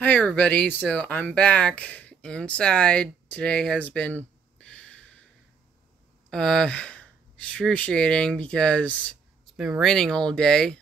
Hi everybody, so I'm back inside. Today has been uh excruciating because it's been raining all day.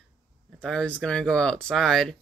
I thought I was gonna go outside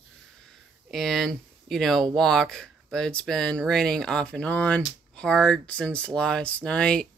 and, you know, walk, but it's been raining off and on hard since last night.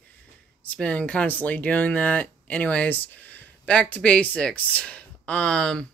It's been constantly doing that. Anyways, back to basics. Um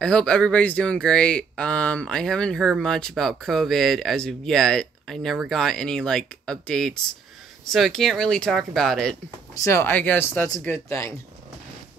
I hope everybody's doing great. Um, I haven't heard much about COVID as of yet. I never got any like updates, so I can't really talk about it. So I guess that's a good thing.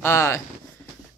Uh,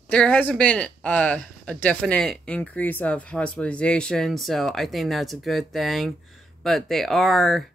there hasn't been a, a definite increase of hospitalization, so I think that's a good thing. But they are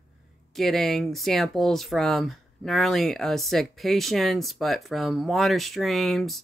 getting samples from not only uh, sick patients, but from water streams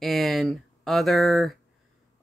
and other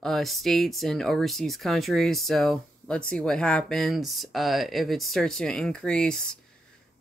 uh, states and overseas countries. So let's see what happens uh, if it starts to increase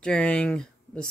during the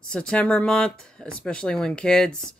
September month, especially when kids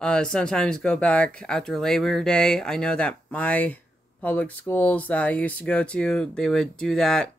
uh, sometimes go back after Labor Day. I know that my public schools that I used to go to, they would do that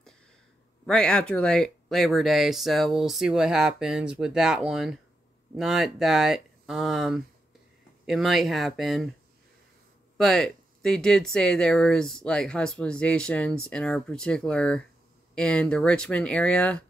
right after la Labor Day. So we'll see what happens with that one. Not that um, it might happen but they did say there was like hospitalizations in our particular in the Richmond area,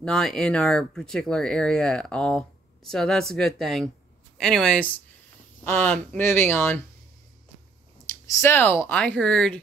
not in our particular area at all. So that's a good thing. Anyways, um moving on. So, I heard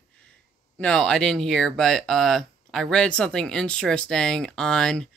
no, I didn't hear, but uh I read something interesting on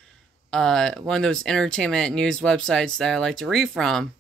uh one of those entertainment news websites that I like to read from.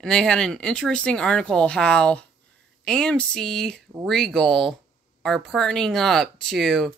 And they had an interesting article how AMC Regal are partnering up to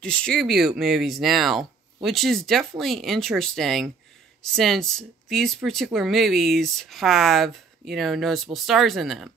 distribute movies now, which is definitely interesting since these particular movies have, you know, noticeable stars in them.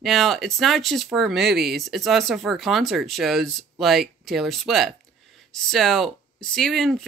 Now, it's not just for movies, it's also for concert shows like Taylor Swift. So, Siobhan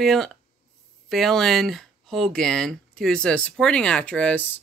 Fallon Hogan, who's a supporting actress,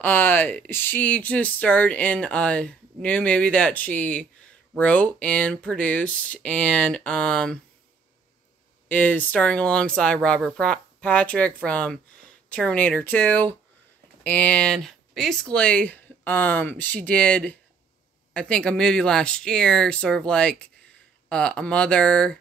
uh, she just starred in a new movie that she wrote and produced and um, is starring alongside Robert Patrick from Terminator 2. And basically, um, she did, I think, a movie last year, sort of like uh, a mother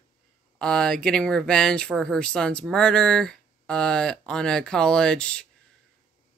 uh, getting revenge for her son's murder uh, on a college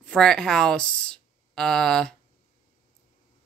frat house uh,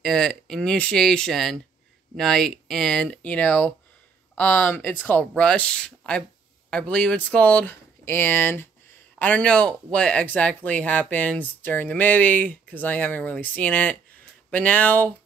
uh, initiation night, and you know, um, it's called Rush. I I believe it's called, and I don't know what exactly happens during the movie because I haven't really seen it, but now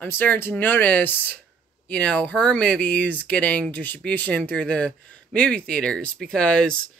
I'm starting to notice, you know, her movies getting distribution through the movie theaters because.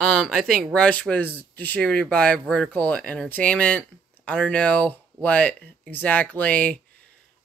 Um, I think Rush was distributed by Vertical Entertainment. I don't know what exactly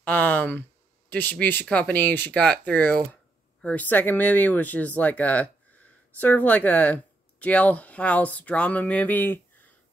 um, distribution company she got through her second movie, which is like a sort of like a jailhouse drama movie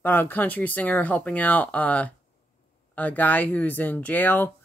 about a country singer helping out uh, a guy who's in jail.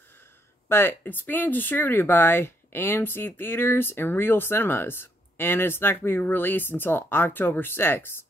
But it's being distributed by AMC Theaters and Regal Cinemas. And it's not going to be released until October 6th.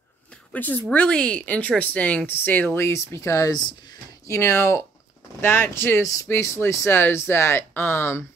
Which is really interesting, to say the least, because you know, that just basically says that um,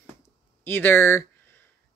either,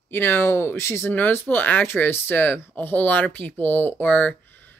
you know, she's a noticeable actress to a whole lot of people, or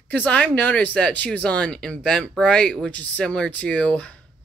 because I've noticed that she was on Eventbrite, which is similar to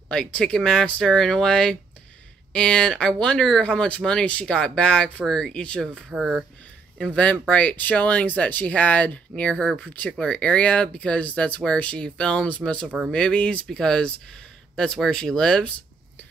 like Ticketmaster in a way. And I wonder how much money she got back for each of her Eventbrite showings that she had near her particular area because that's where she films most of her movies because that's where she lives.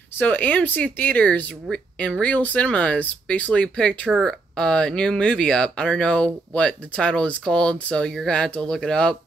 So AMC Theaters and Regal Cinemas basically picked her uh, new movie up. I don't know what the title is called, so you're gonna have to look it up.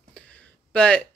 But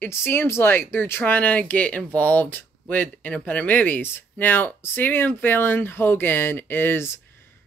it seems like they're trying to get involved with independent movies. Now, Siobhan Fallon Hogan is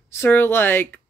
sort of like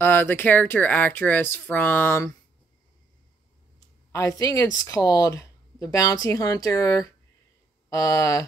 uh, the character actress from I think it's called the bounty hunter, uh,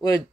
with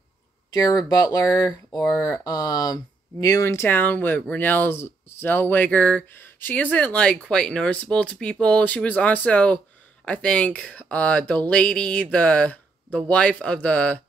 Gerard Butler or um, New in Town with Renee Zellweger. She isn't like quite noticeable to people. She was also, I think, uh, the lady, the the wife of the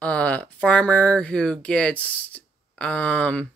uh, farmer who gets um,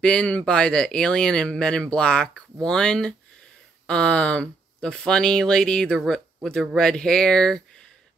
bitten by the alien in Men in Black One. Um, the funny lady, the with the red hair,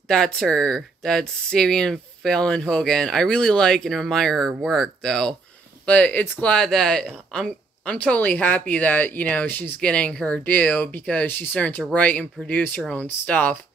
that's her. That's Siobhan Fallon Hogan. I really like and admire her work though, but it's glad that I'm. I'm totally happy that you know she's getting her due because she's starting to write and produce her own stuff.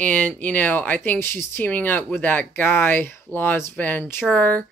And, you know, I think she's teaming up with that guy, Lars von Trier,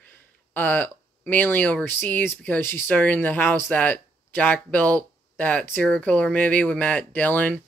uh, mainly overseas because she started in the house that Jack built, that serial killer movie with Matt Dillon.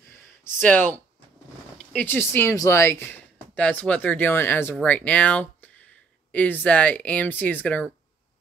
So, it just seems like that's what they're doing as of right now. Is that AMC is to,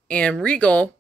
and Regal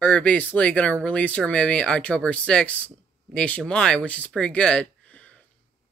are basically to release her movie October 6th nationwide, which is pretty good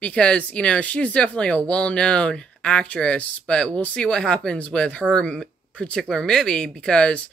because you know she's definitely a well-known actress but we'll see what happens with her particular movie because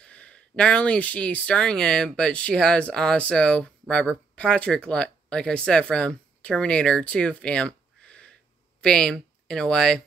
not only is she starring in it but she has also robert patrick like, like i said from terminator 2 fam fame in a way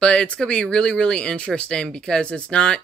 but it's going to be really really interesting because it's not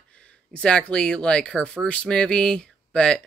exactly like her first movie but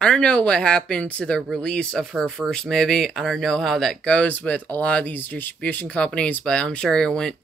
I don't know what happened to the release of her first movie. I don't know how that goes with a lot of these distribution companies, but I'm sure it went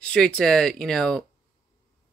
straight to, you know,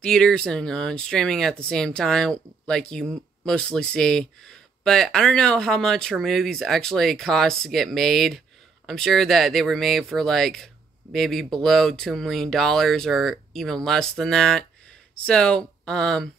theaters and uh, streaming at the same time, like you mostly see. But I don't know how much her movies actually cost to get made. I'm sure that they were made for like maybe below $2 million or even less than that. So, um,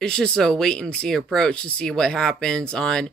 it's just a wait and see approach to see what happens on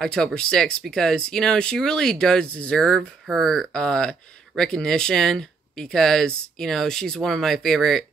October 6th because, you know, she really does deserve her uh, recognition because, you know, she's one of my favorite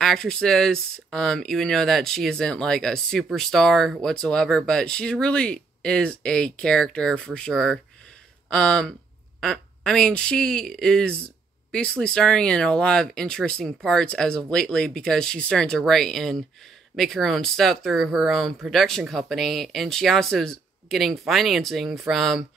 actresses, um, even though that she isn't like a superstar whatsoever, but she really is a character for sure. Um, I, I mean, she is basically starring in a lot of interesting parts as of lately because she's starting to write and make her own stuff through her own production company. And she also is getting financing from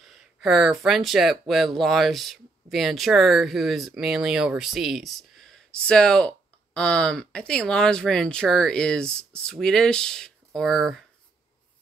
her friendship with Lars von Trier, who is mainly overseas. So, um, I think Lars von Trier is Swedish or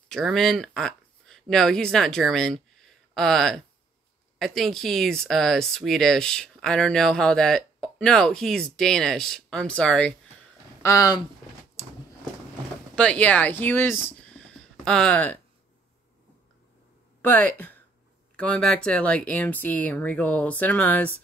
German. I, no, he's not German. Uh, I think he's uh Swedish. I don't know how that. No, he's Danish. I'm sorry. Um, but yeah, he was uh but going back to like AMC and Regal Cinemas,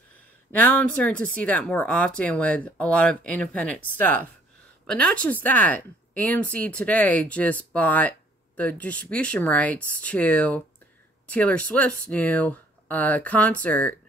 now I'm starting to see that more often with a lot of independent stuff. But not just that, AMC today just bought the distribution rights to Taylor Swift's new uh, concert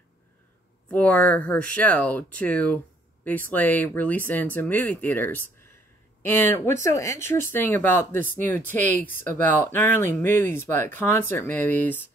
for her show to basically release it into movie theaters. And what's so interesting about this new takes about not only movies, but concert movies,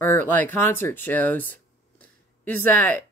or like concert shows, is that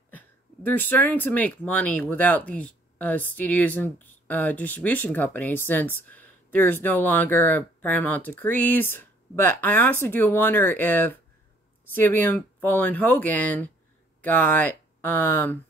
they're starting to make money without these uh, studios and uh, distribution companies since there's no longer a Paramount decrees. But I also do wonder if Siobhan Fallon Hogan got um,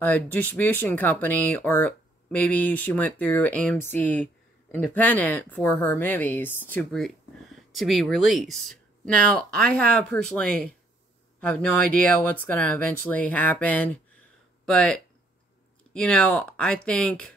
a distribution company or maybe she went through AMC Independent for her movies to be, to be released. Now, I have personally have no idea what's going to eventually happen, but you know, I think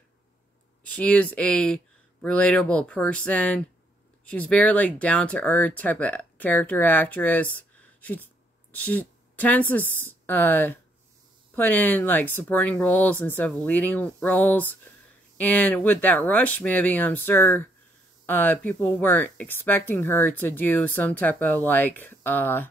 she is a relatable person. She's very like down to earth type of character actress. She she tends to uh put in like supporting roles instead of leading roles. And with that Rush movie, I'm sure uh, people weren't expecting her to do some type of like uh,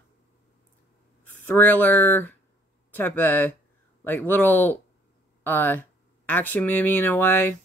thriller type of like little uh, action movie in a way.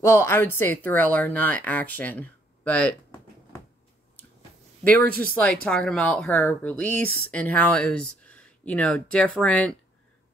Well, I would say thriller, not action, but they were just like talking about her release and how it was you know, different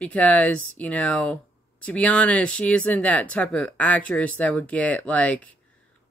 because, you know, to be honest, she isn't that type of actress that would get like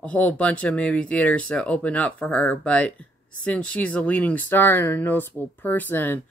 a whole bunch of movie theaters to open up for her. But since she's a leading star and a noticeable person,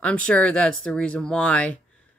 I'm sure that's the reason why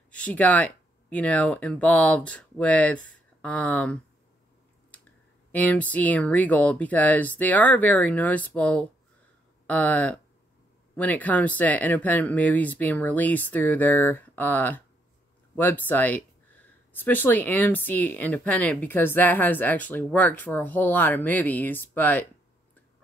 she got, you know, involved with um, AMC and Regal because they are very noticeable uh, when it comes to independent movies being released through their uh, website. Especially AMC Independent because that has actually worked for a whole lot of movies. But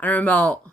I don't know about,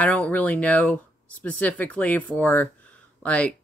I don't really know specifically for like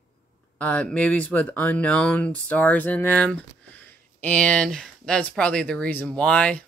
uh, movies with unknown stars in them. And that's probably the reason why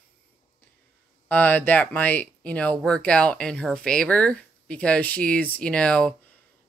uh, that might, you know, work out in her favor because she's, you know,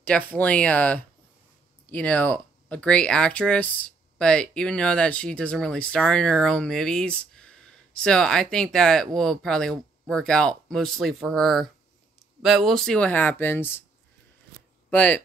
definitely a, you know, a great actress, but even though that she doesn't really star in her own movies, so I think that will probably work out mostly for her. But we'll see what happens. But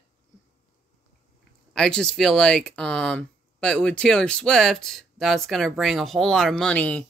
I just feel like um but with Taylor Swift, that's going to bring a whole lot of money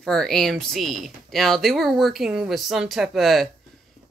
for AMC. Now, they were working with some type of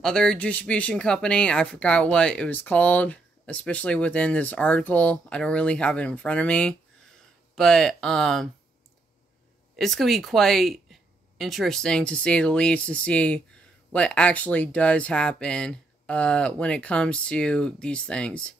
other distribution company. I forgot what it was called, especially within this article. I don't really have it in front of me. But um it's going to be quite interesting to say the least to see what actually does happen uh when it comes to these things.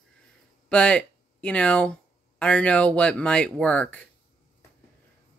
But, you know, I don't know what might work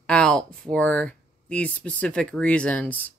out for these specific reasons.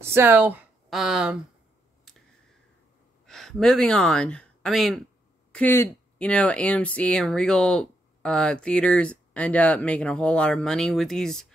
So, um, moving on. I mean, could, you know, AMC and Regal uh, theaters end up making a whole lot of money with these,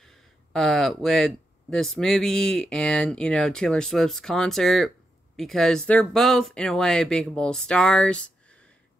uh, with this movie and, you know, Taylor Swift's concert? Because they're both, in a way, bakeable stars.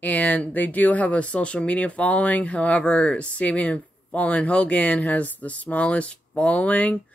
And they do have a social media following. However, Siobhan Fallon Hogan has the smallest following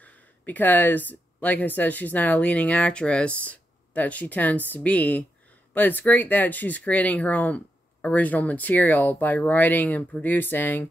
because, like I said, she's not a leading actress that she tends to be. But it's great that she's creating her own original material by writing and producing.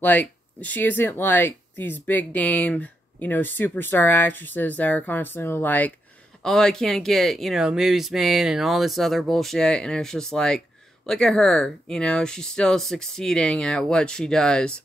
Like, she isn't like these big name, you know, superstar actresses that are constantly like, oh, I can't get, you know, movies made and all this other bullshit. And it's just like, look at her, you know, she's still succeeding at what she does.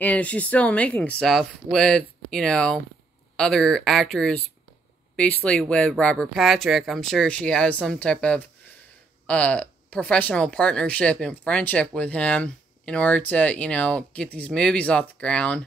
And she's still making stuff with you know other actors basically with robert patrick. I'm sure she has some type of uh professional partnership and friendship with him in order to you know get these movies off the ground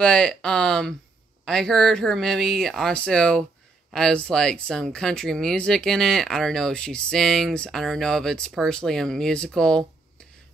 but um i heard her movie also has like some country music in it i don't know if she sings i don't know if it's personally a musical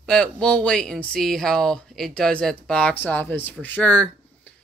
but we'll wait and see how it does at the box office for sure.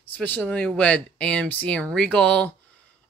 Especially with AMC and Regal.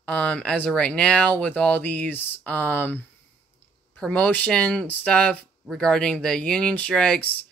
Um, as of right now, with all these um, promotion stuff regarding the union strikes.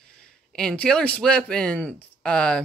And Taylor Swift and uh,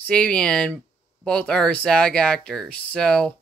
Siobhan both are SAG actors. So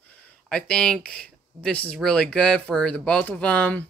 I think this is really good for the both of them.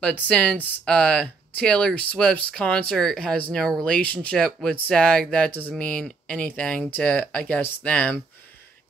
But since uh, Taylor Swift's concert has no relationship with SAG, that doesn't mean anything to, I guess, them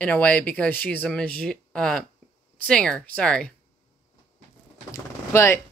in a way because she's a magi- uh, singer. Sorry. But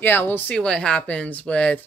yeah, we'll see what happens with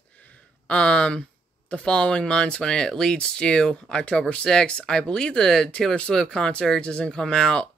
um, the following months when it leads to October 6th. I believe the Taylor Swift concert doesn't come out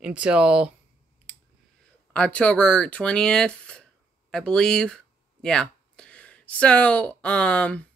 until October 20th, I believe. Yeah. So, um,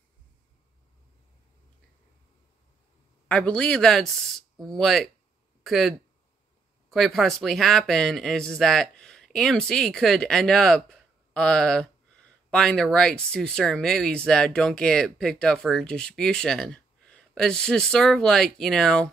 I believe that's what could quite possibly happen is, is that AMC could end up uh buying the rights to certain movies that don't get picked up for distribution. But it's just sort of like, you know,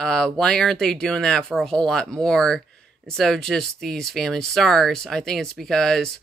uh why aren't they doing that for a whole lot more instead of just these family stars? I think it's because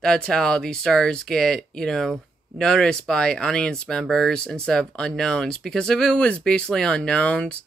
that's how these stars get, you know, noticed by audience members instead of unknowns. Because if it was basically unknowns,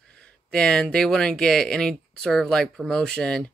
then they wouldn't get any sort of like promotion.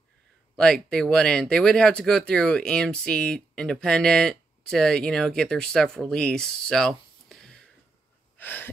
Like they wouldn't. They would have to go through AMC Independent to, you know, get their stuff released. So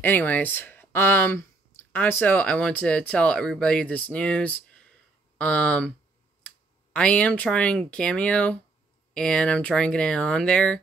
anyways, um, also I want to tell everybody this news. Um, I am trying Cameo, and I'm trying getting it on there.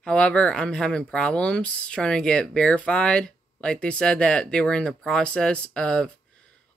However, I'm having problems trying to get verified. Like they said that they were in the process of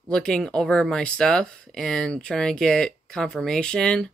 looking over my stuff and trying to get confirmation.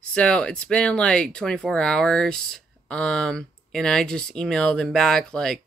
So it's been like 24 hours. Um, and I just emailed him back like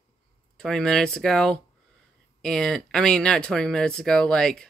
20 minutes ago. And I mean, not 20 minutes ago, like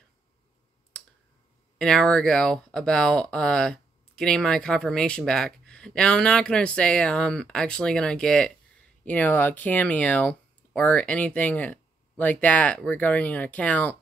an hour ago about uh, getting my confirmation back. Now, I'm not going to say I'm actually going to get, you know, a cameo or anything like that regarding an account.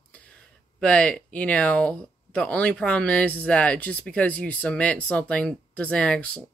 But, you know, the only problem is, is that just because you submit something doesn't actually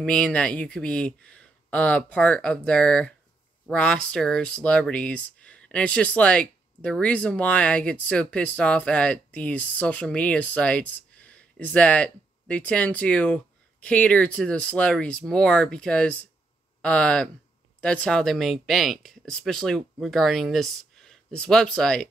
mean that you could be uh, part of their roster of celebrities. And it's just like the reason why I get so pissed off at these social media sites is that they tend to cater to the celebrities more because uh, that's how they make bank, especially regarding this this website.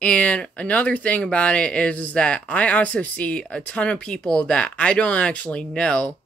And another thing about it is, is that I also see a ton of people that I don't actually know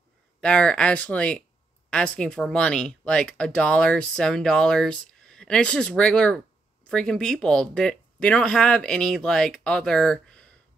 that are actually asking for money, like a dollar, seven dollars, and it's just regular freaking people. They they don't have any like other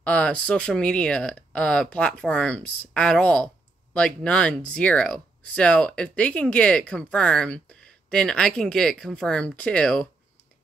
uh social media uh platforms at all. Like none, zero. So if they can get confirmed, then I can get confirmed too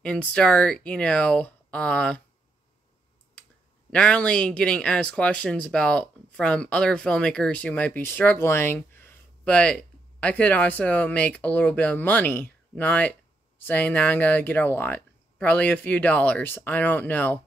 and start, you know, uh not only getting asked questions about from other filmmakers who might be struggling, but I could also make a little bit of money. Not saying that I'm gonna get a lot. Probably a few dollars. I don't know.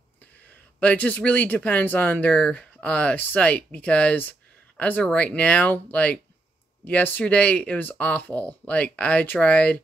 But it just really depends on their uh, site because as of right now, like yesterday, it was awful. Like I tried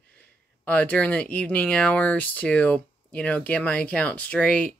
uh, during the evening hours to, you know, get my account straight,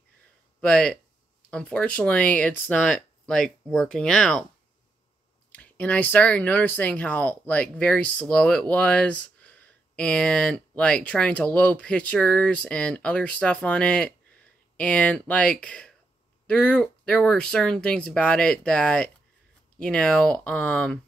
but unfortunately, it's not like working out. And I started noticing how like very slow it was and like trying to load pictures and other stuff on it. And like there there were certain things about it that you know um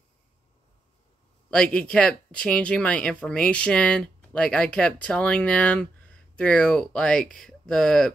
like it kept changing my information. Like i kept telling them through like the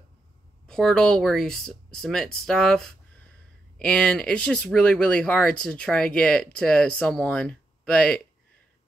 portal where you s- submit stuff and it's just really really hard to try to get to someone but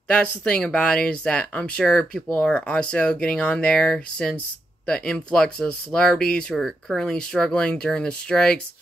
that's the thing about it is that I'm sure people are also getting on there since the influx of celebrities who are currently struggling during the strikes.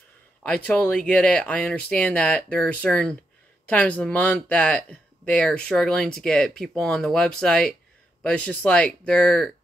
I totally get it. I understand that there are certain times of the month that they are struggling to get people on the website, but it's just like they're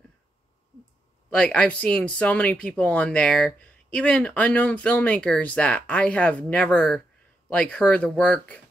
like I've seen so many people on there, even unknown filmmakers that I have never like heard the work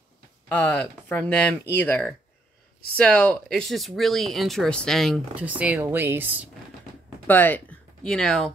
uh from them either. So it's just really interesting to say the least. But, you know,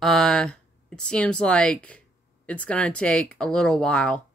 uh, it seems like it's going to take a little while.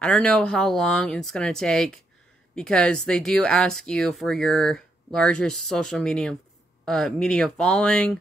I don't know how long it's going to take because they do ask you for your largest social media uh, media following.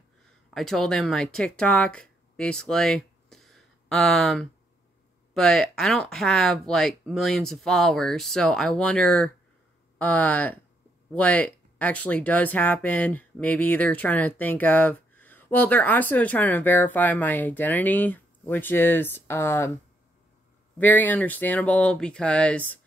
I told them my TikTok, basically. Um, but I don't have like millions of followers, so I wonder uh, what actually does happen. Maybe they're trying to think of, well, they're also trying to verify my identity, which is um, very understandable because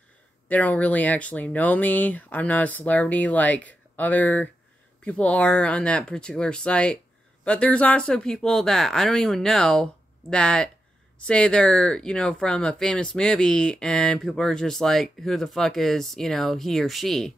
they don't really actually know me. I'm not a celebrity like other people are on that particular site. But there's also people that I don't even know that say they're, you know, from a famous movie and people are just like, who the fuck is, you know, he or she?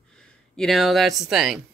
You know, that's the thing.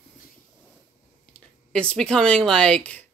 It's becoming like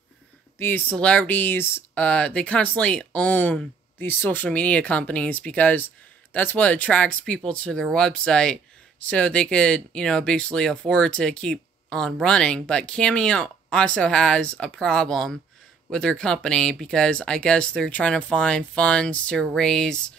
these celebrities, uh, they constantly own these social media companies because that's what attracts people to their website so they could, you know, basically afford to keep on running. But Cameo also has a problem with their company because I guess they're trying to find funds to raise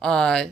uh,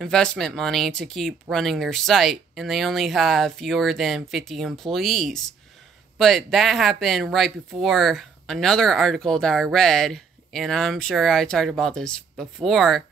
investment money to keep running their site, and they only have fewer than 50 employees. But that happened right before another article that I read, and I'm sure I talked about this before,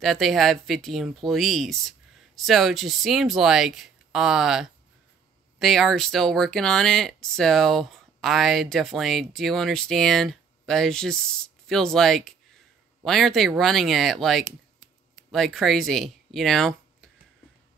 that they had 50 employees. So it just seems like uh, they are still working on it. So I definitely do understand, but it just feels like why aren't they running it like like crazy, you know?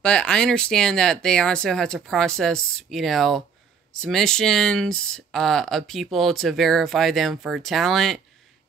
But I understand that they also have to process, you know, submissions uh, of people to verify them for talent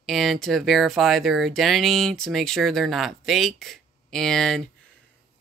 and to verify their identity to make sure they're not fake. And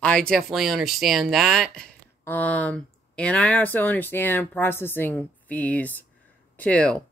I definitely understand that. Um, and I also understand processing fees too.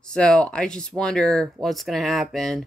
So I just wonder what's going to happen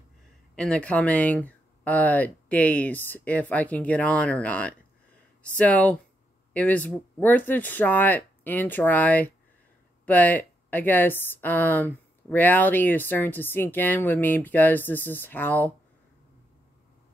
in the coming uh, days if I can get on or not. So it was worth a shot and try, but I guess um, reality is starting to sink in with me because this is how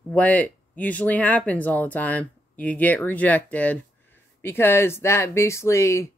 what usually happens all the time. You get rejected because that basically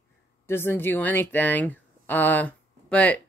doesn't do anything. Uh, but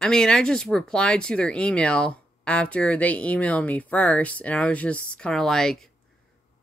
I mean, I just replied to their email after they emailed me first, and I was just kind of like,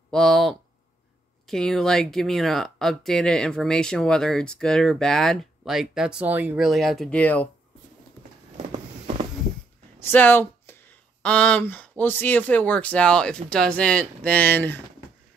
well, can you like give me an uh, updated information whether it's good or bad? Like that's all you really have to do. So, um, we'll see if it works out. If it doesn't, then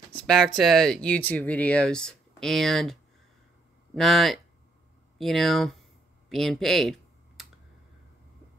it's back to YouTube videos and not, you know, being paid.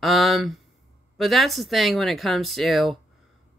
Um, but that's the thing when it comes to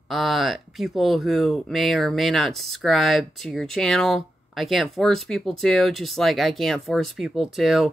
uh, people who may or may not subscribe to your channel. I can't force people to, just like I can't force people to,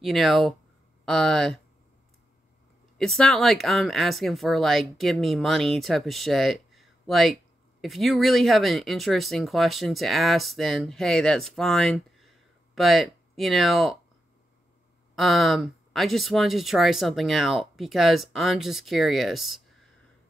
you know, uh, it's not like I'm asking for, like, give me money type of shit. Like, if you really have an interesting question to ask, then hey, that's fine. But, you know, um, I just wanted to try something out because I'm just curious.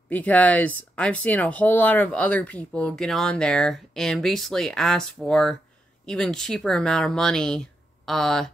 Because I've seen a whole lot of other people get on there and basically ask for even cheaper amount of money uh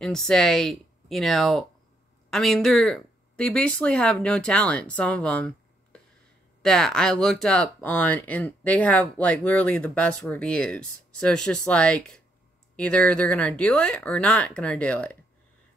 and say, you know, I mean they're they basically have no talent, some of them that I looked up on and they have like literally the best reviews. So it's just like either they're to do it or not to do it.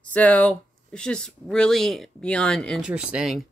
So it's just really beyond interesting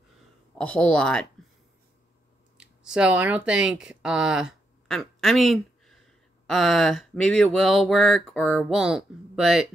a whole lot. So I don't think uh I I mean uh maybe it will work or won't, but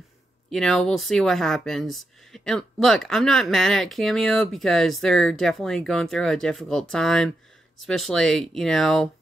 you know, we'll see what happens. And look, I'm not mad at Cameo because they're definitely going through a difficult time, especially, you know,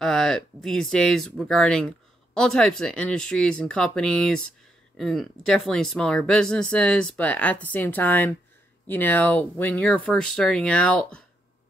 uh these days regarding all types of industries and companies and definitely smaller businesses, but at the same time, you know, when you're first starting out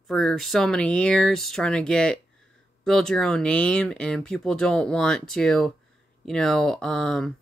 for so many years trying to get build your own name and people don't want to, you know, um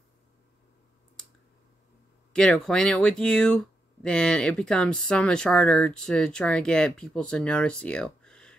get acquainted with you, then it becomes so much harder to try to get people to notice you.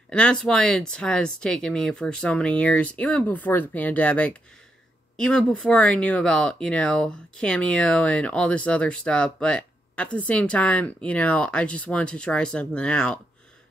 And that's why it has taken me for so many years, even before the pandemic, even before I knew about, you know, Cameo and all this other stuff, but at the same time, you know, I just wanted to try something out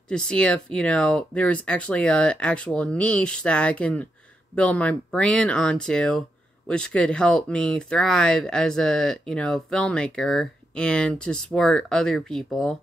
to see if, you know, there was actually a actual niche that I can build my brand onto, which could help me thrive as a, you know, filmmaker and to support other people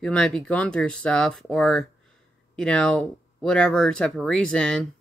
who might be going through stuff or, you know, whatever type of reason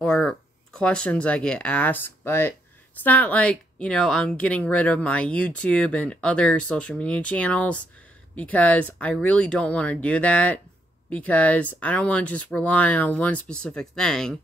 or questions I get asked, but it's not like, you know, I'm getting rid of my YouTube and other social media channels because I really don't want to do that because I don't want to just rely on one specific thing.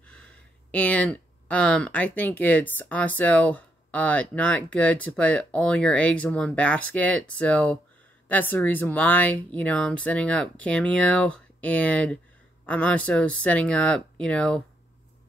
And um, I think it's also uh, not good to put all your eggs in one basket. So that's the reason why, you know, I'm setting up Cameo and I'm also setting up, you know,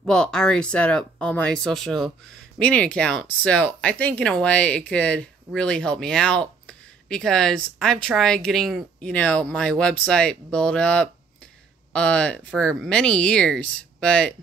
well, I already set up all my social media accounts. So I think in a way it could really help me out because I've tried getting, you know, my website built up uh, for many years, but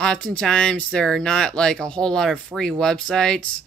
oftentimes there are not like a whole lot of free websites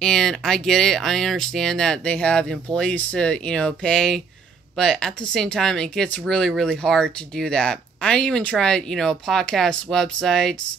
And I get it. I understand that they have employees to, you know, pay. But at the same time, it gets really, really hard to do that. I even tried, you know, podcast websites,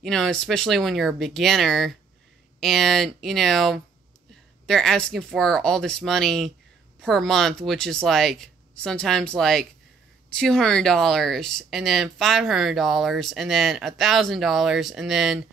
you know, especially when you're a beginner. And, you know, they're asking for all this money per month, which is like sometimes like $200 and then $500 and then $1,000 and then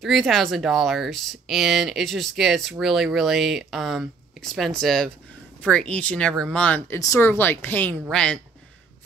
$3,000 and it just gets really really um, expensive for each and every month. It's sort of like paying rent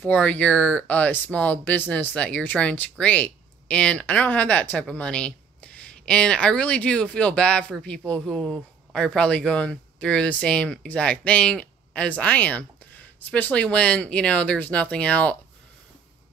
for your uh, small business that you're trying to create. And I don't have that type of money. And I really do feel bad for people who are probably going through the same exact thing as I am. Especially when, you know, there's nothing out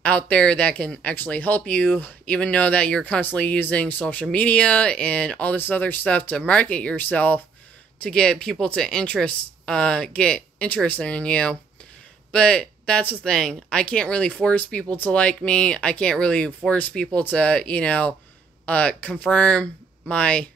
out there that can actually help you, even know that you're constantly using social media and all this other stuff to market yourself to get people to interest uh, get interested in you. But that's the thing. I can't really force people to like me. I can't really force people to, you know, uh, confirm my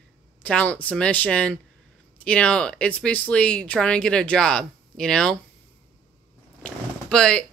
talent submission. You know, it's basically trying to get a job, you know? But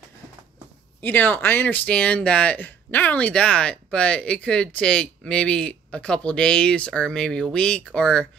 you know, I understand that not only that, but it could take maybe a couple days or maybe a week or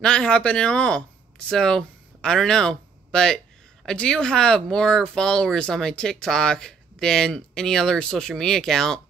not happen at all. So, I don't know. But I do have more followers on my TikTok than any other social media account.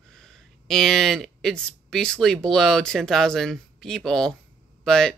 And it's basically below 10,000 people. But,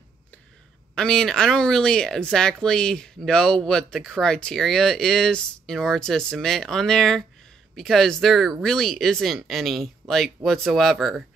I mean, I don't really exactly know what the criteria is in order to submit on there because there really isn't any like whatsoever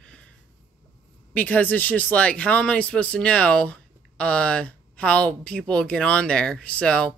because it's just like how am i supposed to know uh how people get on there so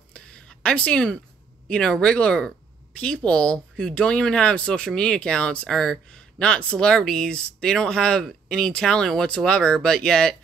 i've seen you know regular people who don't even have social media accounts are not celebrities they don't have any talent whatsoever but yet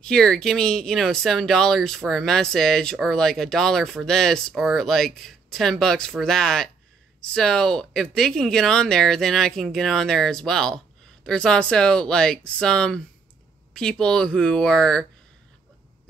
here give me you know seven dollars for a message or like a dollar for this or like ten bucks for that so if they can get on there, then I can get on there as well. There's also like some people who are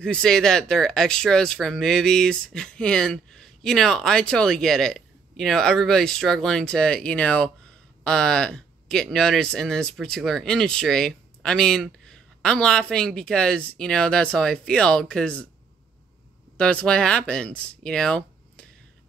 who say that they're extras from movies and you know, I totally get it. You know, everybody's struggling to, you know, uh get noticed in this particular industry. I mean, I'm laughing because, you know, that's how I feel cuz that's what happens, you know.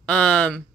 Um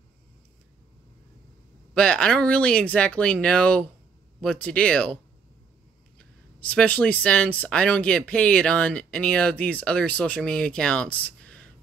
but I don't really exactly know what to do. Especially since I don't get paid on any of these other social media accounts.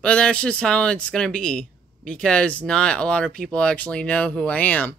But that's just how it's going to be. Because not a lot of people actually know who I am.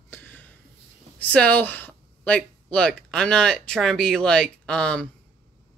So, like, look, I'm not trying to be, like, um,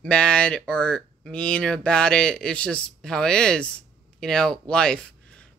mad or mean about it. It's just how it is. You know, life.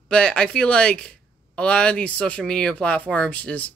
But I feel like a lot of these social media platforms just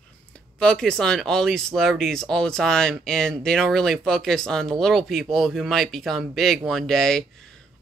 focus on all these celebrities all the time and they don't really focus on the little people who might become big one day.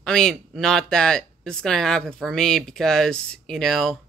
I mean, not that it's going to happen for me because, you know,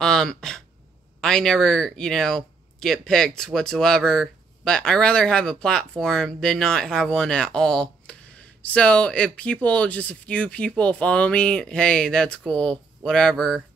um I never, you know, get picked whatsoever, but I rather have a platform than not have one at all. So, if people just a few people follow me, hey, that's cool, whatever.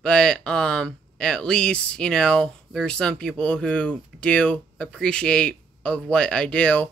But um at least, you know, there's some people who do appreciate of what I do.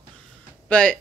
But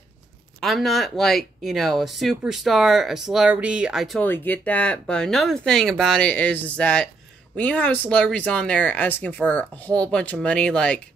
I'm not like, you know, a superstar, a celebrity. I totally get that. But another thing about it is, is that when you have celebrities on there asking for a whole bunch of money, like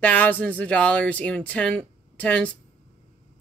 thousands of dollars, even ten, tens,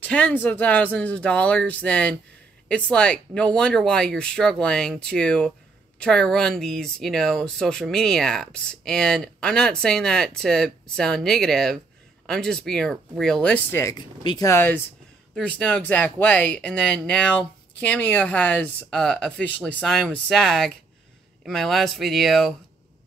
tens of thousands of dollars, then it's like no wonder why you're struggling to try to run these, you know, social media apps. And I'm not saying that to sound negative. I'm just being realistic because there's no exact way. And then now Cameo has uh, officially signed with SAG in my last video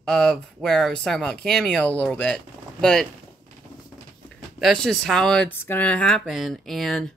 of where I was talking about Cameo a little bit. But that's just how it's going to happen. And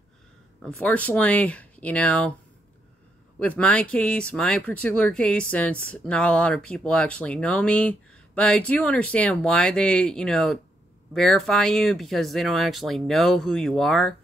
unfortunately, you know, with my case, my particular case, since not a lot of people actually know me, but I do understand why they, you know, verify you because they don't actually know who you are.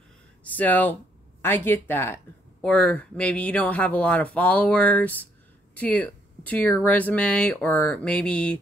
So, I get that. or maybe you don't have a lot of followers to to your resume or maybe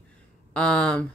um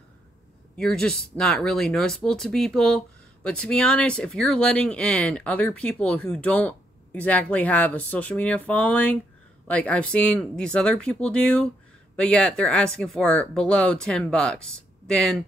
you're just not really noticeable to people but to be honest if you're letting in other people who don't exactly have a social media following like I've seen these other people do but yet they're asking for below 10 bucks then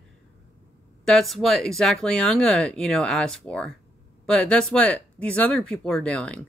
that's what exactly I'm gonna, you know, ask for. But that's what these other people are doing.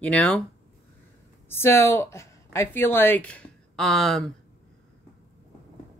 You know? So I feel like um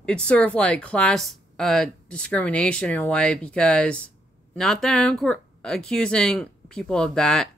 it's sort of like class uh discrimination in a way because not that I'm accusing people of that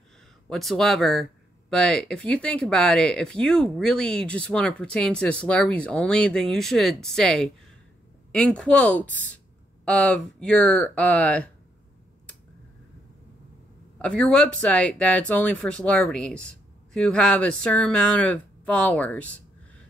whatsoever, but if you think about it, if you really just want to pertain to celebrities only, then you should say in quotes of your uh of your website that it's only for celebrities who have a certain amount of followers.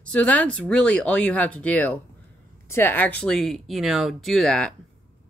So that's really all you have to do to actually, you know, do that.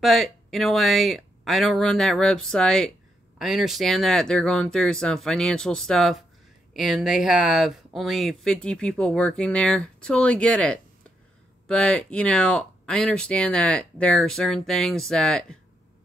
But in a way, I don't run that website. I understand that they're going through some financial stuff and they have only 50 people working there. Totally get it. But, you know, I understand that there are certain things that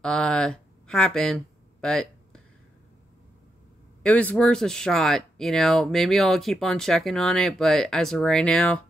uh happen, but it was worth a shot, you know. Maybe I'll keep on checking on it, but as of right now,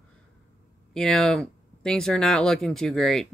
you know, things are not looking too great.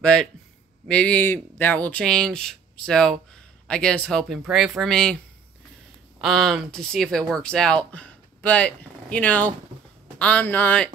But maybe that will change. So I guess hope and pray for me um to see if it works out. But, you know, I'm not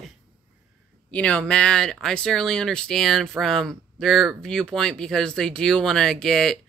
you know, mad. I certainly understand from their viewpoint because they do want to get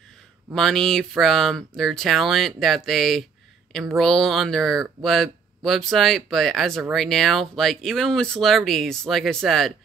money from their talent that they enroll on their web website, but as of right now, like even with celebrities, like I said,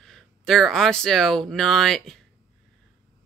they're also not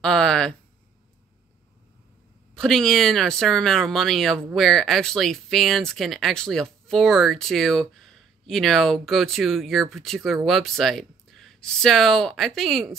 uh putting in a certain amount of money of where actually fans can actually afford to, you know, go to your particular website. So I think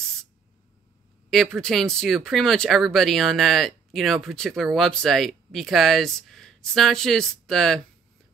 it pertains to pretty much everybody on that, you know, particular website because it's not just the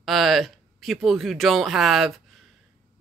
uh, people who don't have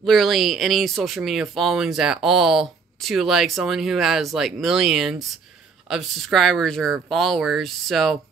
literally any social media followings at all to like someone who has like millions of subscribers or followers. So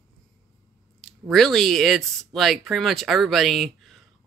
really it's like pretty much everybody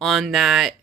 on that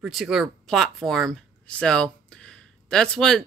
particular platform. So that's what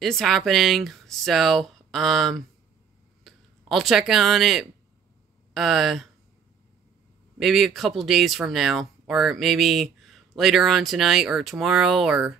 is happening. So, um, I'll check on it, uh, maybe a couple days from now, or maybe later on tonight or tomorrow, or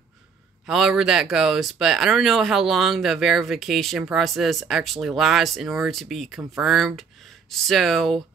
however that goes. But I don't know how long the verification process actually lasts in order to be confirmed. So,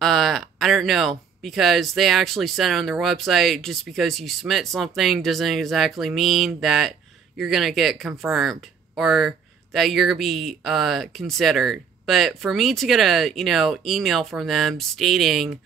uh, I don't know because they actually said on their website just because you submit something doesn't exactly mean that you're gonna get confirmed or that you're gonna be uh, considered. But for me to get a you know email from them stating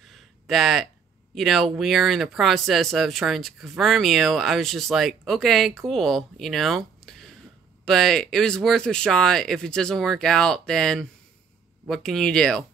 that you know we are in the process of trying to confirm you, I was just like, okay, cool, you know. But it was worth a shot. If it doesn't work out, then what can you do?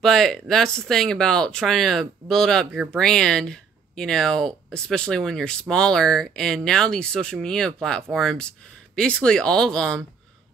But that's the thing about trying to build up your brand you know, especially when you're smaller. And now these social media platforms, basically all of them,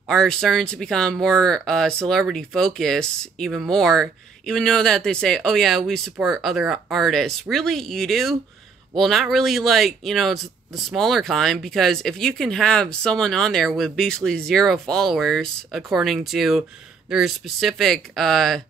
are starting to become more uh, celebrity focused, even more. Even though that they say, oh yeah, we support other artists. Really, you do? Well, not really like, you know, it's the smaller kind, because if you can have someone on there with basically zero followers, according to their specific uh,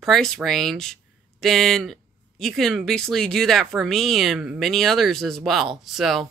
price range, then you can basically do that for me and many others as well. So,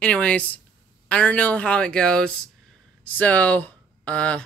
anyways, I don't know how it goes. So, uh,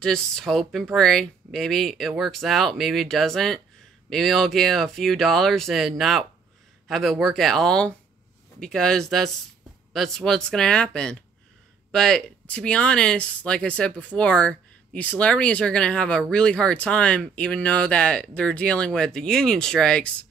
just hope and pray. Maybe it works out. Maybe it doesn't. Maybe I'll get a few dollars and not have it work at all because that's that's what's gonna happen. But to be honest, like I said before, these celebrities are going to have a really hard time, even though that they're dealing with the union strikes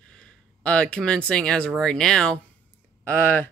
uh, commencing as of right now. Uh,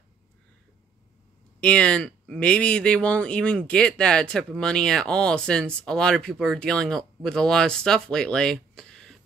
and maybe they won't even get that type of money at all since a lot of people are dealing with a lot of stuff lately.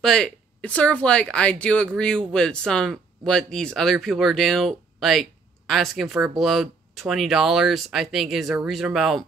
But it's sort of like I do agree with some what these other people are doing, like asking for below $20, I think is a reasonable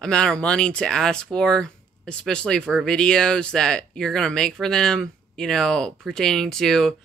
amount of money to ask for, especially for videos that you're going to make for them, you know, pertaining to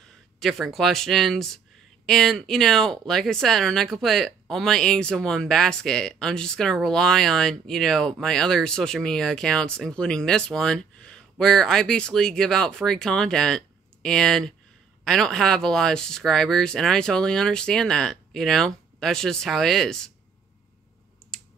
different questions. And, you know, like I said, I'm not going to put all my eggs in one basket. I'm just going to rely on, you know, my other social media accounts, including this one, where I basically give out free content. And I don't have a lot of subscribers, and I totally understand that, you know? That's just how it is.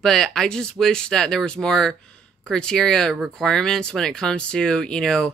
But I just wish that there was more criteria requirements when it comes to, you know,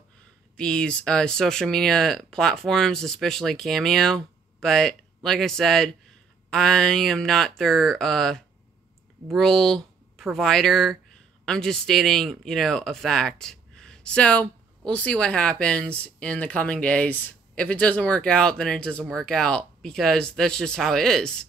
these uh, social media platforms, especially Cameo. But like I said, I am not their uh, rule provider. I'm just stating, you know, a fact. So we'll see what happens in the coming days. If it doesn't work out, then it doesn't work out because that's just how it is.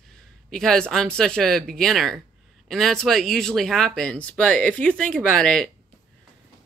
Because I'm such a beginner. And that's what usually happens. But if you think about it,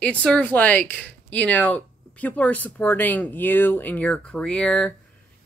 it's sort of like, you know, people are supporting you in your career.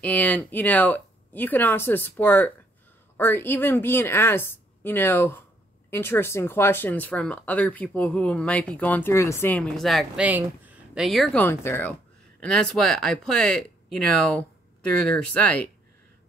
And, you know, you can also support or even being asked, you know, interesting questions from other people who might be going through the same exact thing that you're going through. And that's what I put, you know, through their site.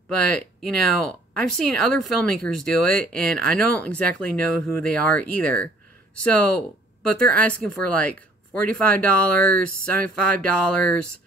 But, you know, I've seen other filmmakers do it, and I don't exactly know who they are either. So, but they're asking for like $45, $75,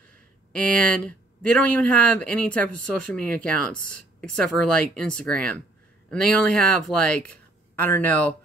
and they don't even have any type of social media accounts except for like Instagram. And they only have like, I don't know,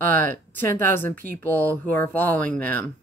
uh 10,000 people who are following them.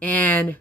And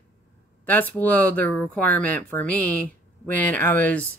that's below the requirement for me when I was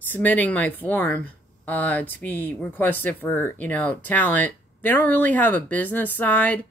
submitting my form uh to be requested for, you know, talent. They don't really have a business side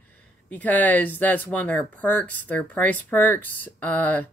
because that's one of their perks, their price perks. Uh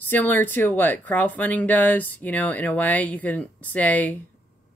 similar to what crowdfunding does, you know, in a way you can say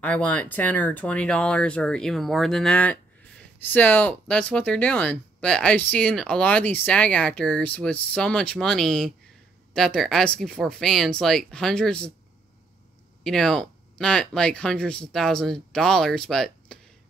I want 10 or 20 dollars or even more than that. So, that's what they're doing. But I've seen a lot of these SAG actors with so much money that they're asking for fans like hundreds you know, not like hundreds of thousands of dollars, but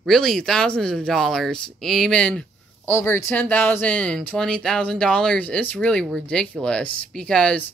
really thousands of dollars, even over ten thousand and twenty thousand dollars. It's really ridiculous because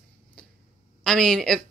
I mean, if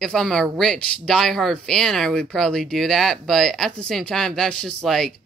if I'm a rich diehard fan, I would probably do that. But at the same time, that's just like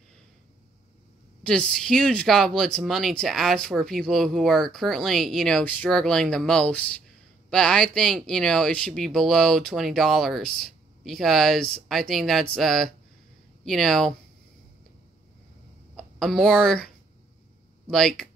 just huge goblets of money to ask for people who are currently, you know, struggling the most. But I think, you know, it should be below $20 because I think that's a, you know, a more like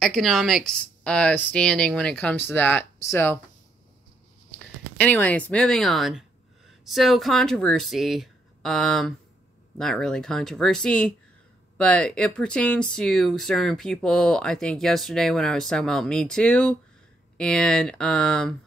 economics uh, standing when it comes to that. So, anyways, moving on. So, controversy. Um, not really controversy, but it pertains to certain people. I think yesterday when I was talking about Me Too, and um,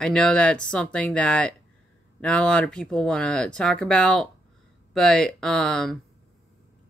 I know that's something that not a lot of people want to talk about, but um,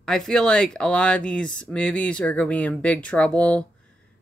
I feel like a lot of these movies are going to be in big trouble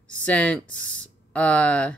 since uh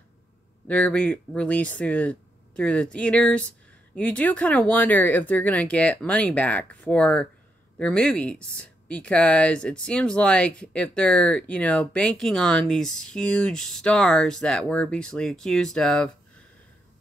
they're be released through the, through the theaters. You do kind of wonder if they're to get money back for their movies because it seems like if they're, you know, banking on these huge stars that were basically accused of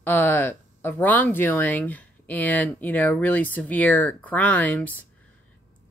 uh of wrongdoing and, you know, really severe crimes,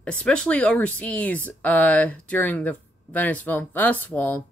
especially overseas uh during the Venice Film Festival,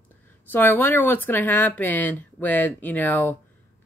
so I wonder what's going to happen with, you know,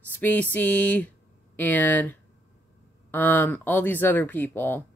Spacey and um, all these other people.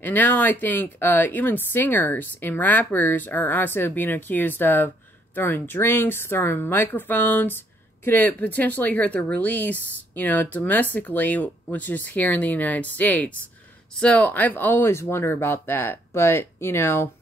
And now I think uh, even singers and rappers are also being accused of throwing drinks, throwing microphones. Could it potentially hurt the release, you know, domestically, which is here in the United States? So I've always wondered about that. But, you know,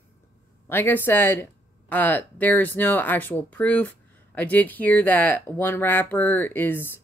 like I said, uh, there is no actual proof. I did hear that one rapper is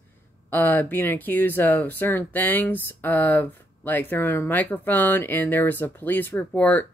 uh, being accused of certain things, of like throwing a microphone, and there was a police report.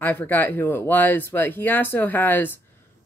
I forgot who it was, but he also has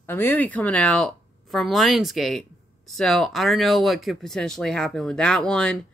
a movie coming out from Lionsgate. So I don't know what could potentially happen with that one.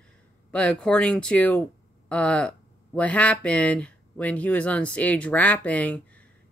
But according to uh, what happened when he was on stage rapping,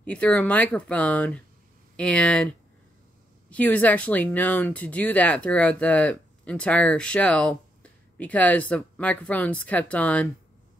he threw a microphone and he was actually known to do that throughout the entire show because the microphones kept on,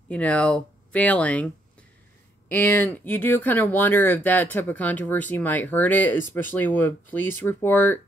you know, failing. And you do kind of wonder if that type of controversy might hurt it, especially with police report,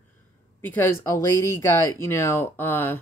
because a lady got, you know, uh,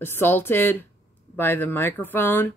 assaulted by the microphone.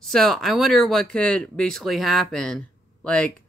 So I wonder what could basically happen. Like,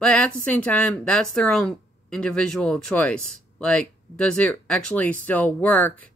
but at the same time, that's their own individual choice. Like, does it actually still work?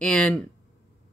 And,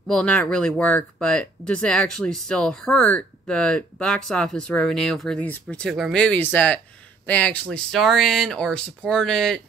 well, not really work, but does it actually still hurt the box office revenue for these particular movies that they actually star in or support it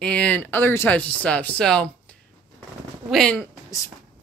and other types of stuff? So, when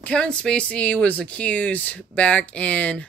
Kevin Spacey was accused back in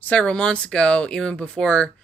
several months ago, even before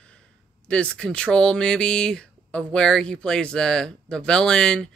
this Control movie of where he plays the the villain.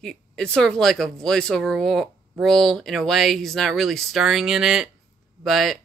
He, it's sort of like a voiceover role in a way. He's not really starring in it, but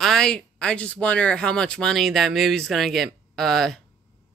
I I just wonder how much money that movie's gonna get uh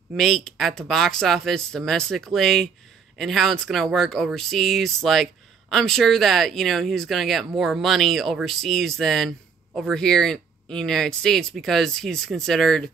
make at the box office domestically and how it's gonna work overseas. Like I'm sure that you know he's gonna get more money overseas than over here in the United States because he's considered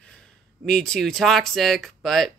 me too toxic, but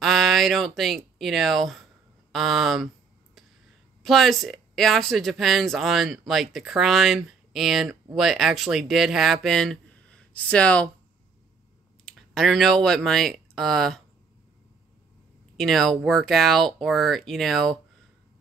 I don't think, you know, um, plus it also depends on like the crime and what actually did happen. So I don't know what might uh you know work out or you know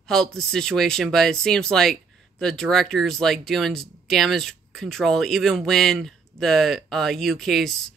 help the situation, but it seems like the director's like doing damage control even when the uh UK's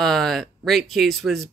uh rape case was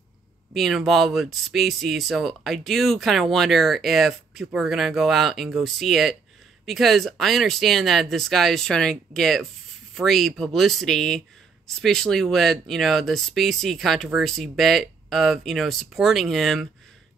being involved with Spacey, so I do kind of wonder if people are gonna go out and go see it because I understand that this guy is trying to get free publicity, especially with you know the Spacey controversy bit of you know supporting him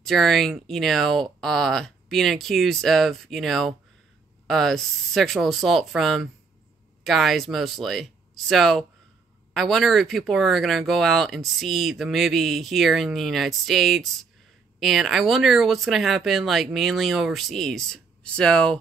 during you know uh being accused of you know uh sexual assault from guys mostly. So I wonder if people are going to go out and see the movie here in the United States. And I wonder what's going to happen, like, mainly overseas. So,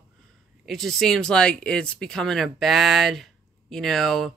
it just seems like it's becoming a bad, you know,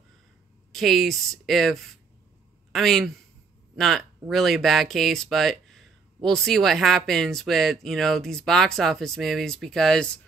case if, I mean, not really a bad case, but we'll see what happens with, you know, these box office movies because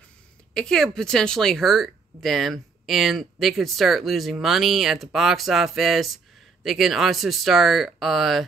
it could potentially hurt them and they could start losing money at the box office. They can also start uh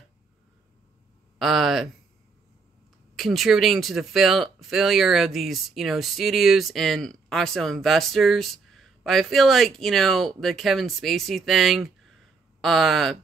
uh contributing to the fail- failure of these, you know, studios and also investors. But I feel like, you know, the Kevin Spacey thing uh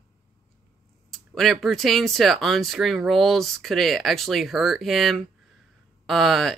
when it pertains to on-screen roles, could it actually hurt him uh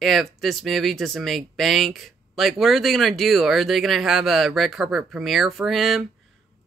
if this movie doesn't make bank? Like, what are they gonna do? Are they gonna have a red carpet premiere for him?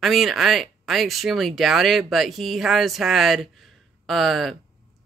I mean, I I extremely doubt it, but he has had uh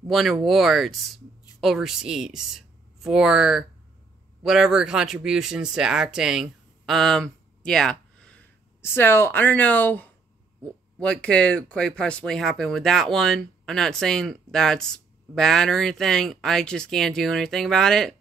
won awards overseas for whatever contributions to acting. Um, yeah. So I don't know what could quite possibly happen with that one. I'm not saying that's bad or anything. I just can't do anything about it.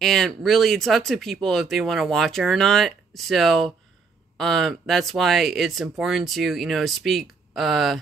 And really, it's up to people if they want to watch it or not. So, um, that's why it's important to, you know, speak, uh,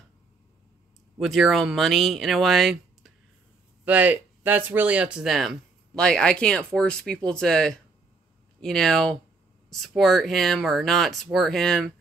with your own money in a way. But that's really up to them. Like, I can't force people to, you know, support him or not support him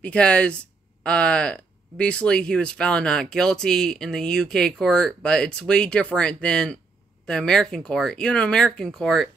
because, uh, basically he was found not guilty in the UK court, but it's way different than the American court. Even American court,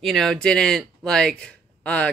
you know, didn't like uh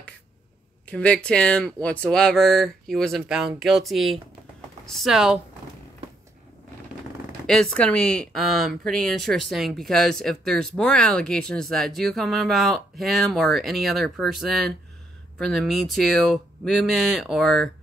convict him whatsoever. He wasn't found guilty. So it's gonna be um pretty interesting because if there's more allegations that do come about him or any other person from the Me Too movement or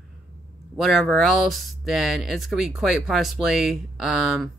whatever else, then it's gonna be quite possibly um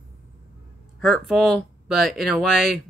hurtful but in a way,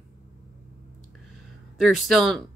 there still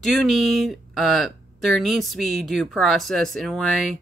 do need uh there needs to be due process in a way,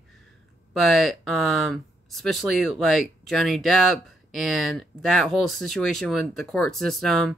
but um especially like Johnny Depp and that whole situation with the court system.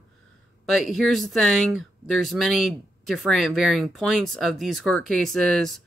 But here's the thing, there's many different varying points of these court cases,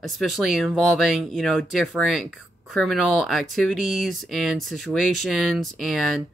especially involving, you know, different criminal activities and situations and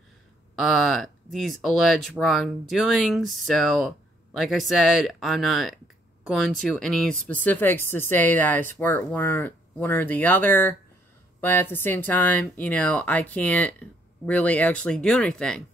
uh these alleged wrongdoings. So, like I said, I'm not going to any specifics to say that I support one or, one or the other. But at the same time, you know, I can't really actually do anything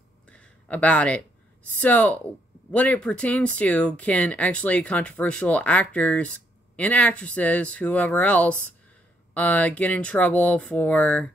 about it. So, what it pertains to can actually controversial actors and actresses, whoever else, uh, get in trouble for,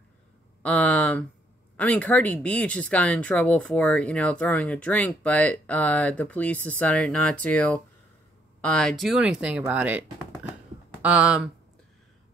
um, I mean, Cardi B just got in trouble for, you know, throwing a drink, but, uh, the police decided not to, uh, do anything about it. Um,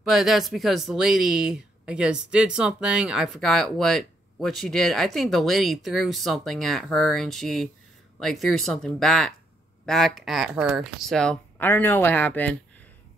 but that's because the lady, I guess, did something. I forgot what, what she did. I think the lady threw something at her and she, like, threw something back, back at her. So, I don't know what happened.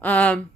Um,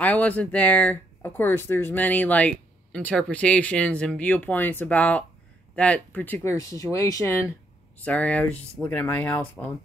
I wasn't there. Of course, there's many, like, interpretations and viewpoints about that particular situation. Sorry, I was just looking at my house phone.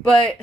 But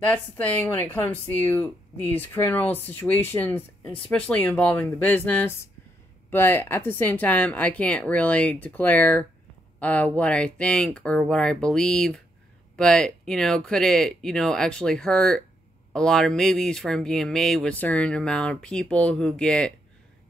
that's the thing when it comes to these criminal situations, especially involving the business. But at the same time, I can't really declare uh, what I think or what I believe. But, you know, could it, you know, actually hurt a lot of movies from being made with certain amount of people who get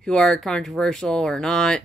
who are controversial or not.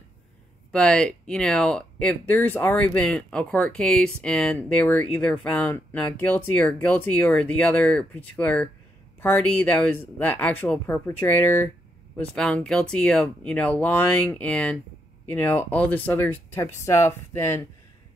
But, you know, if there's already been a court case and they were either found not guilty or guilty or the other particular party that was the actual perpetrator was found guilty of, you know, lying and, you know, all this other type of stuff, then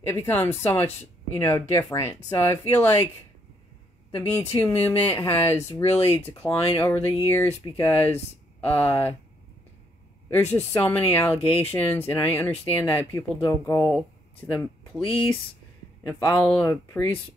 it becomes so much, you know, different. So I feel like the Me Too movement has really declined over the years because, uh, there's just so many allegations, and I understand that people don't go to the police and follow a police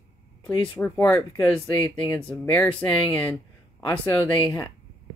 police report because they think it's embarrassing, and also they ha-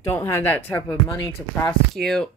don't have that type of money to prosecute.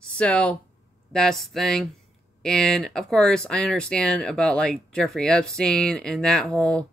So that's the thing. And of course, I understand about like Jeffrey Epstein and that whole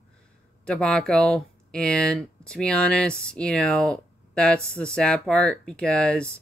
debacle. And to be honest, you know, that's the sad part because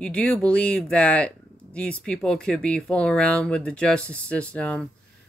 you do believe that these people could be fooling around with the justice system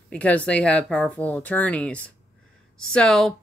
because they have powerful attorneys. So,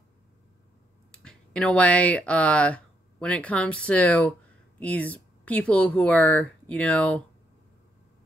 in a way, uh, when it comes to these people who are, you know,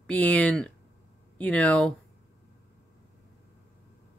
being, you know,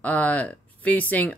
uh, facing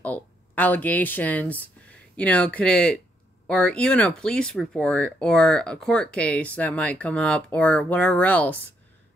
allegations, you know, could it or even a police report or a court case that might come up or whatever else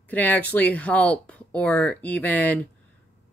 can actually help or even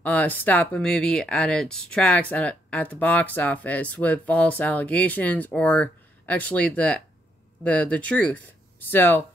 uh, stop a movie at its tracks at, at the box office with false allegations or actually the the the truth. So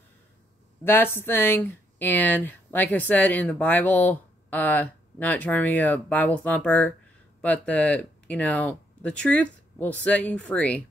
that's the thing and like I said in the Bible uh not trying to be a Bible thumper but the you know the truth will set you free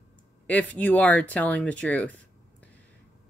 if you are telling the truth.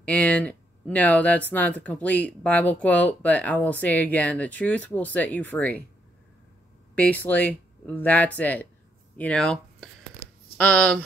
And no, that's not the complete Bible quote, but I will say again, the truth will set you free. Basically, that's it. You know? Um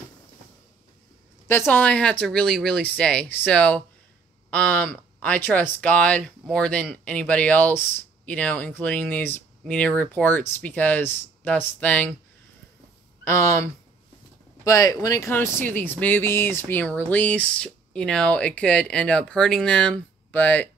that's all I have to really really say. So, um I trust God more than anybody else, you know, including these media reports because that's the thing. Um but when it comes to these movies being released, you know, it could end up hurting them. But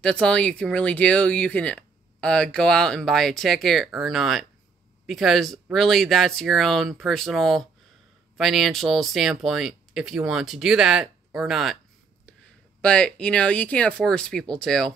that's all you can really do. You can uh, go out and buy a ticket or not. Because really, that's your own personal financial standpoint if you want to do that or not. But, you know, you can't force people to.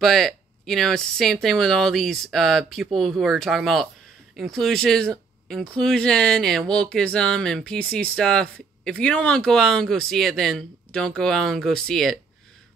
But, you know, it's the same thing with all these uh, people who are talking about inclusion inclusion and wokeism and PC stuff. If you don't want to go out and go see it, then don't go out and go see it.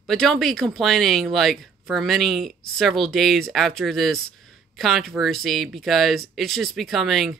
But don't be complaining like for many several days after this controversy because it's just becoming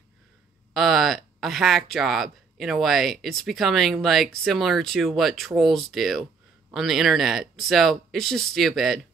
uh, a hack job in a way. It's becoming like similar to what trolls do on the internet. So it's just stupid.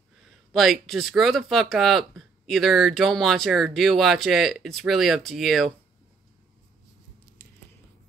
Like, just grow the fuck up. Either don't watch it or do watch it. It's really up to you.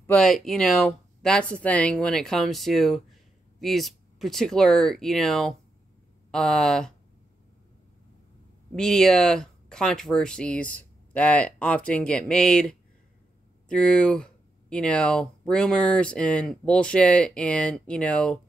But, you know, that's the thing when it comes to these particular, you know, uh, media controversies that often get made through, you know, rumors and bullshit and, you know,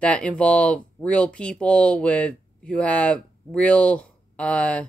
that involve real people with who have real uh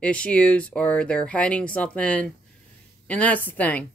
issues or they're hiding something. And that's the thing.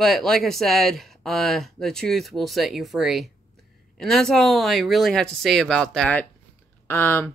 But like I said, uh the truth will set you free. And that's all I really have to say about that. Um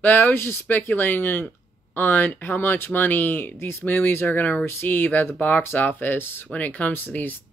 but I was just speculating on how much money these movies are going to receive at the box office when it comes to these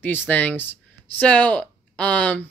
these things. So, um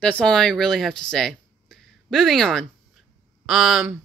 that's all I really have to say. Moving on. Um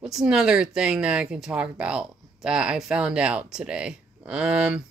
what's another thing that I can talk about that I found out today? Um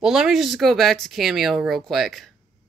Well, let me just go back to Cameo real quick.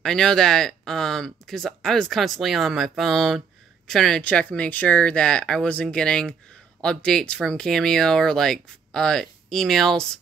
I know that um cuz I was constantly on my phone trying to check and make sure that I wasn't getting updates from Cameo or like uh, emails.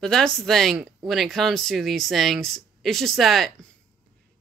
But that's the thing when it comes to these things. It's just that,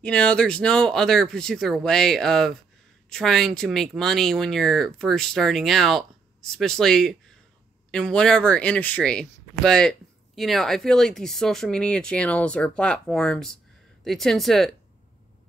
you know, there's no other particular way of trying to make money when you're first starting out, especially in whatever industry. But, you know, I feel like these social media channels or platforms, they tend to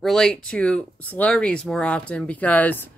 relate to celebrities more often because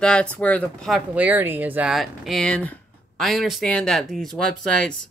that's where the popularity is at. And I understand that these websites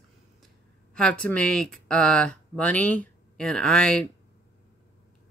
have to make uh, money, and I,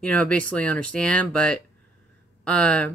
you know, basically understand, but, uh,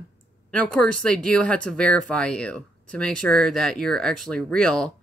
and of course, they do have to verify you to make sure that you're actually real.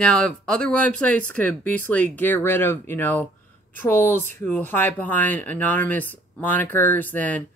Now, if other websites could basically get rid of, you know, trolls who hide behind anonymous monikers, then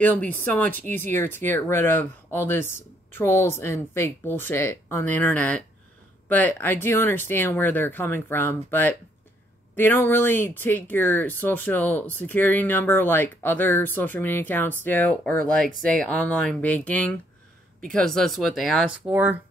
it'll be so much easier to get rid of all this trolls and fake bullshit on the internet. But I do understand where they're coming from, but they don't really take your social security number like other social media accounts do, or like, say, online banking, because that's what they ask for.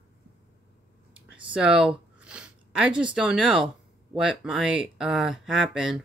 So, I just don't know what might uh, happen.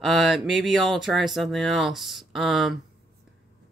Uh, maybe I'll try something else. Um,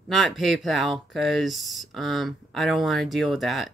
not PayPal, because um, I don't want to deal with that.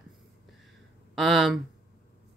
Um,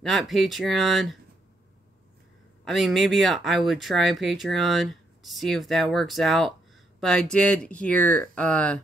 not Patreon. I mean, maybe I would try Patreon to see if that works out. But I did hear, uh,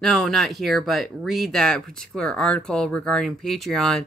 no, not here, but read that particular article regarding Patreon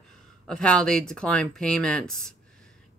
of how they decline payments.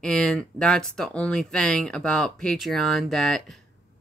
And that's the only thing about Patreon that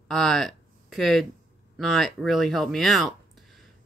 uh, could not really help me out.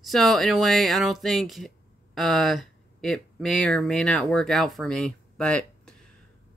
So, in a way, I don't think uh, it may or may not work out for me. But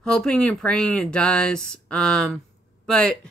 hoping and praying it does. Um, but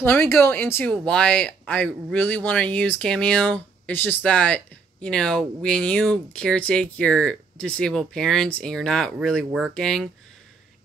let me go into why I really want to use Cameo. It's just that, you know, when you caretake your disabled parents and you're not really working,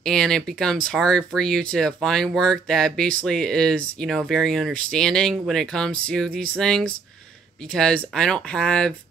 and it becomes hard for you to find work that basically is, you know, very understanding when it comes to these things because I don't have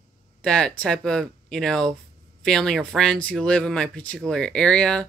that type of, you know, family or friends who live in my particular area.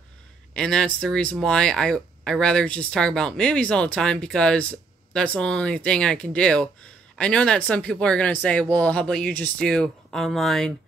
And that's the reason why I I rather just talk about movies all the time because that's the only thing I can do. I know that some people are going to say, "Well, how about you just do online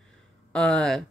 uh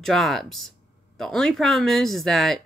jobs. The only problem is, is that,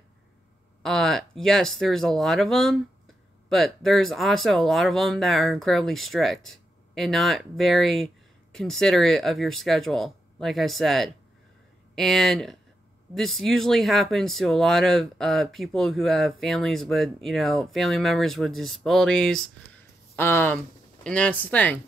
uh, yes, there's a lot of them, but there's also a lot of them that are incredibly strict and not very considerate of your schedule, like I said. And this usually happens to a lot of uh, people who have families with, you know, family members with disabilities. Um, and that's the thing.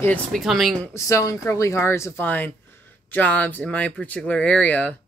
It's becoming so incredibly hard to find jobs in my particular area.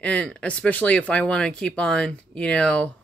And especially if I want to keep on, you know,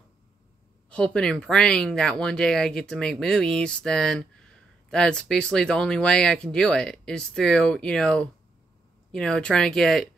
hoping and praying that one day I get to make movies, then that's basically the only way I can do it is through, you know, you know, trying to get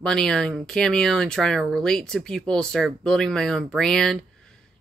money on Cameo and trying to relate to people, start building my own brand,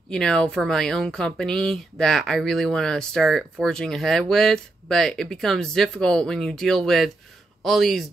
you know, for my own company that I really want to start forging ahead with. But it becomes difficult when you deal with all these,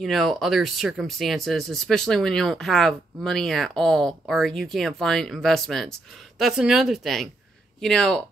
you know, other circumstances, especially when you don't have money at all or you can't find investments. That's another thing. You know,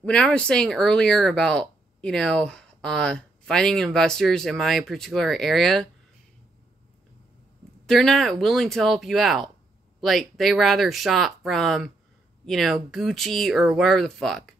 when I was saying earlier about, you know, uh, finding investors in my particular area, they're not willing to help you out. Like, they rather shop from, you know, Gucci or whatever the fuck.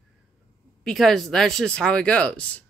Because that's just how it goes.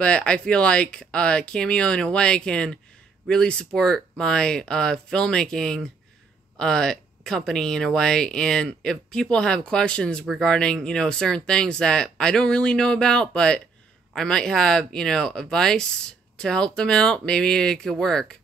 But I feel like uh, Cameo, in a way, can really support my uh, filmmaking uh, company in a way. And if people have questions regarding, you know, certain things that I don't really know about, but I might have, you know, advice to help them out, maybe it could work.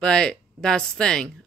But that's the thing.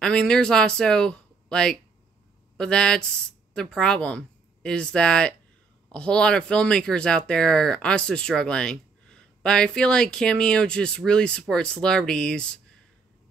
I mean, there's also, like, but that's the problem, is that a whole lot of filmmakers out there are also struggling. But I feel like Cameo just really supports celebrities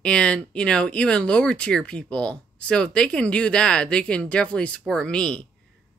and, you know, even lower tier people so if they can do that, they can definitely support me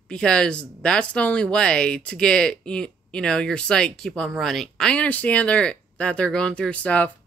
because that's the only way to get you, you know your site keep on running. I understand they're, that they're going through stuff,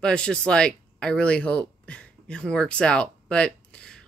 but it's just like I really hope it works out. But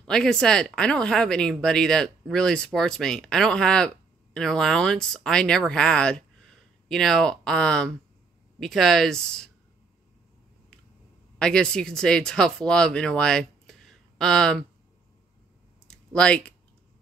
like I said, I don't have anybody that really supports me. I don't have an allowance. I never had, you know, um, because I guess you can say tough love in a way. Um, like,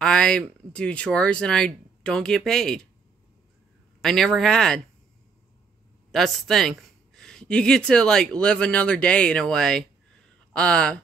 I do chores and I don't get paid. I never had. That's the thing. You get to, like, live another day in a way. Uh,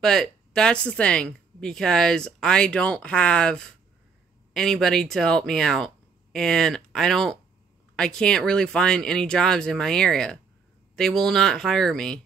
but that's the thing. Because I don't have anybody to help me out. And I don't, I can't really find any jobs in my area. They will not hire me.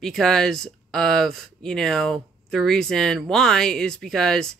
Because of, you know, the reason why is because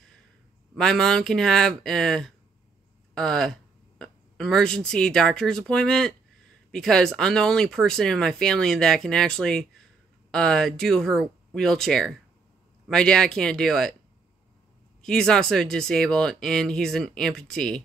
my mom can have a, a emergency doctor's appointment because I'm the only person in my family that can actually uh, do her wheelchair. My dad can't do it. He's also disabled and he's an amputee.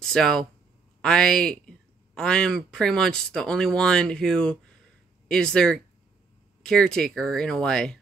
So, I I am pretty much the only one who is their caretaker in a way.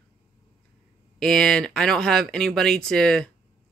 And I don't have anybody to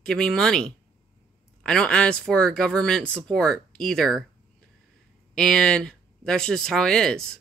give me money. I don't ask for government support either. And that's just how it is.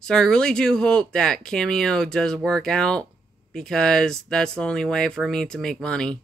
So I really do hope that Cameo does work out because that's the only way for me to make money.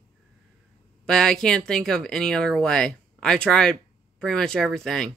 But I can't think of any other way. I tried pretty much everything.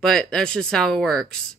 But that's just how it works.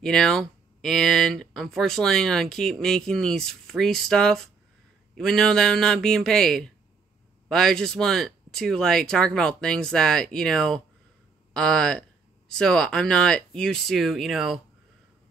You know? And unfortunately, I keep making these free stuff, even though that I'm not being paid. But I just want to, like, talk about things that, you know, uh, so I'm not used to, you know,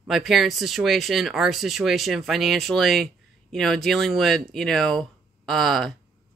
my parents' situation, our situation financially, you know, dealing with, you know, uh,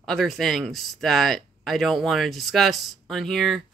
other things that I don't want to discuss on here.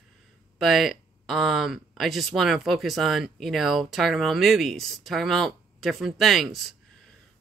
But um, I just want to focus on, you know, talking about movies, talking about different things.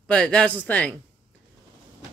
But that's the thing.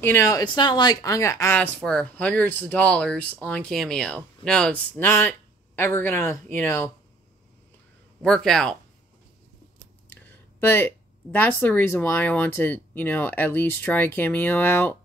You know, it's not like I'm going to ask for hundreds of dollars on Cameo. No, it's not ever going to, you know, work out. But that's the reason why I want to, you know, at least try Cameo out.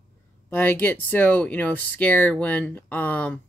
But I get so, you know, scared when, um,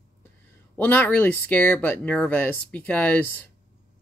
well, not really scared, but nervous because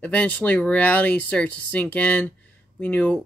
eventually reality starts to sink in. We knew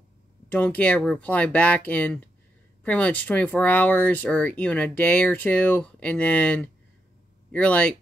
don't get a reply back in pretty much 24 hours or even a day or two, and then you're like,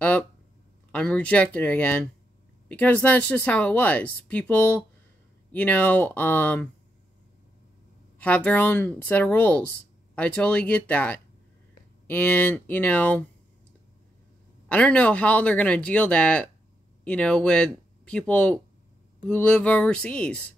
up, oh, I'm rejected again. Because that's just how it was. People, you know, um, have their own set of rules. I totally get that. And, you know, I don't know how they're going to deal that, you know, with people who live overseas.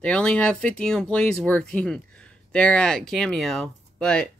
They only have 50 employees working there at Cameo. But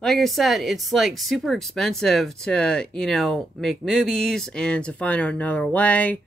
like I said, it's like super expensive to, you know, make movies and to find another way.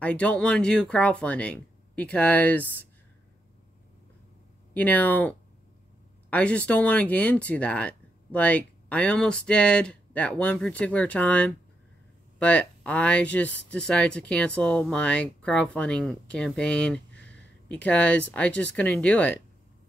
I don't want to do crowdfunding because, you know, I just don't want to get into that. Like, I almost did that one particular time, but I just decided to cancel my crowdfunding campaign because I just couldn't do it.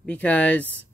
Because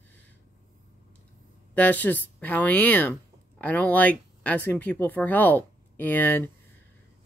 that's just how I am. I don't like asking people for help. And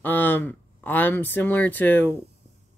um I'm similar to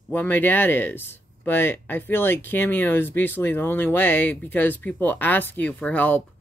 what my dad is. But I feel like Cameo is basically the only way because people ask you for help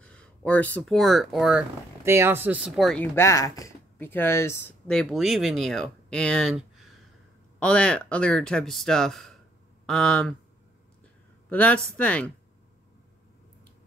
or support or they also support you back because they believe in you and all that other type of stuff. Um but that's the thing.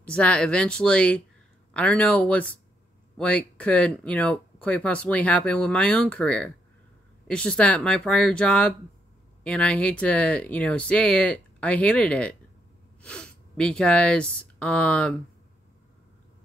Is that eventually I don't know what's what could, you know, quite possibly happen with my own career. It's just that my prior job, and I hate to, you know, say it, I hated it. Because, um,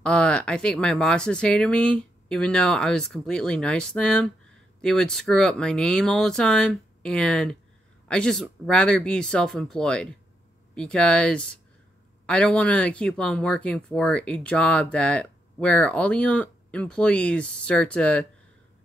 uh, I think my bosses hated me, even though I was completely nice to them. They would screw up my name all the time, and I just rather be self employed. Because I don't want to keep on working for a job that where all the employees start to,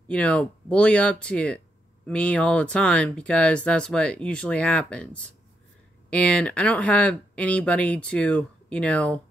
you know, bully up to me all the time because that's what usually happens. And I don't have anybody to, you know,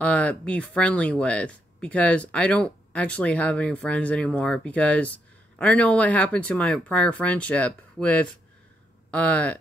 uh, be friendly with because I don't actually have any friends anymore because I don't know what happened to my prior friendship with uh,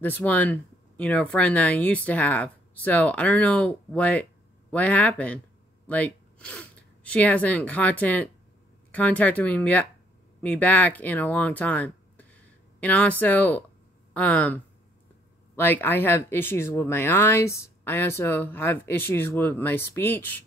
this one, you know, friend that I used to have. So I don't know what what happened. Like she hasn't content contacted me me back in a long time. And also um like I have issues with my eyes. I also have issues with my speech.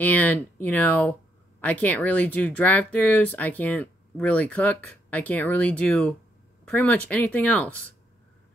And, you know, I can't really do drive-throughs. I can't really cook. I can't really do pretty much anything else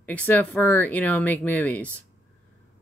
except for, you know, make movies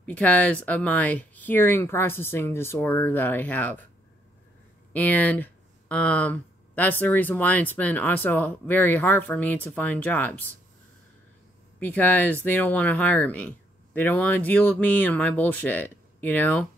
because of my hearing processing disorder that I have. And um, that's the reason why it's been also very hard for me to find jobs. Because they don't want to hire me. They don't want to deal with me and my bullshit, you know?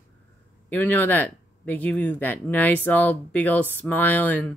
Even though that they give you that nice old big old smile and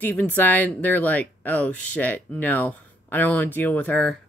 deep inside they're like, oh shit, no. I don't want to deal with her.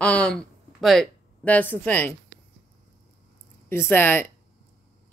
Um, but that's the thing is that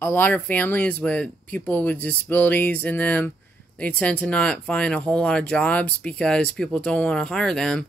a lot of families with people with disabilities in them, they tend to not find a whole lot of jobs because people don't want to hire them,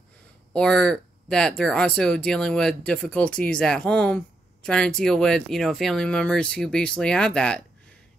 or that they're also dealing with difficulties at home, trying to deal with, you know, family members who basically have that.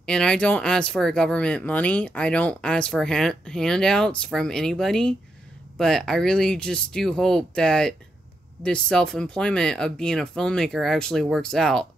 And I don't ask for government money. I don't ask for ha- handouts from anybody. But I really just do hope that this self employment of being a filmmaker actually works out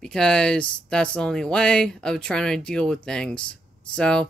because that's the only way of trying to deal with things. So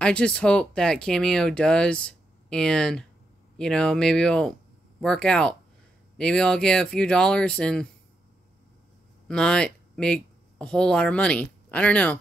I just hope that Cameo does and you know, maybe it'll work out. Maybe I'll get a few dollars and not make a whole lot of money. I don't know.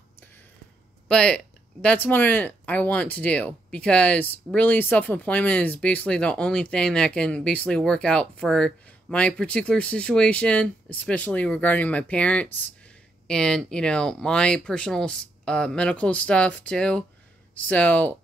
But that's what I want to do because really self employment is basically the only thing that can basically work out for my particular situation, especially regarding my parents and, you know, my personal uh, medical stuff too. So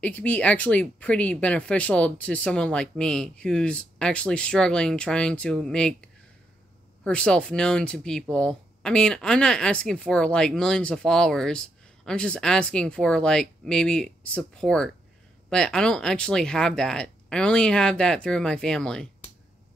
it could be actually pretty beneficial to someone like me who's actually struggling trying to make herself known to people. I mean, I'm not asking for like millions of followers. I'm just asking for like maybe support. But I don't actually have that. I only have that through my family.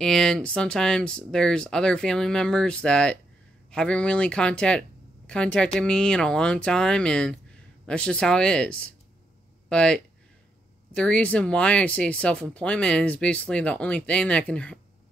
And sometimes there's other family members that haven't really contact contacted me in a long time and that's just how it is. But the reason why I say self-employment is basically the only thing that can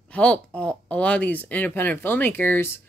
help a lot of these independent filmmakers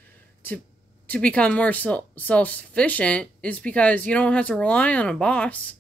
to to become more self-sufficient is because you don't have to rely on a boss.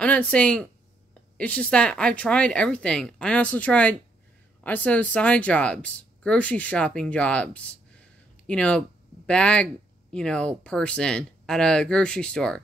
I'm not saying it's just that I've tried everything. I also tried also side jobs, grocery shopping jobs, you know, bag, you know, person. at a grocery store.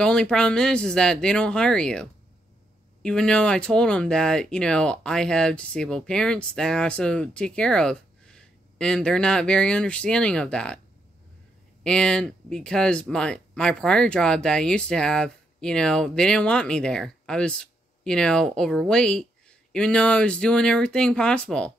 The only problem is, is that they don't hire you. Even though I told them that, you know, I have disabled parents that I also take care of. And they're not very understanding of that. And because my my prior job that I used to have, you know, they didn't want me there. I was, you know, overweight, even though I was doing everything possible.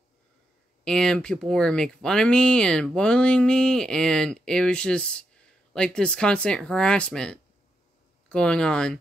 And people were making fun of me and bullying me, and it was just like this constant harassment going on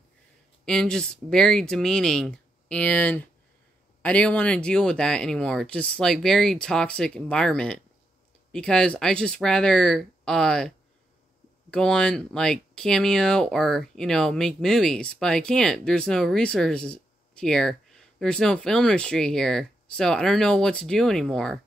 and just very demeaning and I didn't want to deal with that anymore. Just like very toxic environment because I just rather uh go on like cameo or you know make movies, but I can't. There's no resources here. There's no film industry here. So I don't know what to do anymore.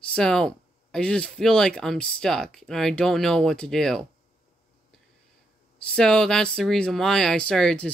So I just feel like I'm stuck and I don't know what to do. So that's the reason why I started to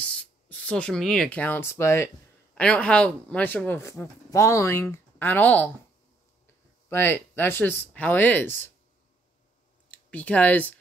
social media accounts, but I don't have much of a f- following at all. But that's just how it is. Because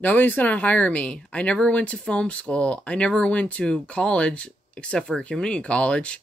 nobody's going to hire me. I never went to film school. I never went to college except for community college.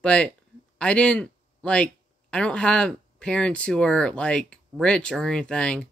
But I didn't like I don't have parents who are like rich or anything.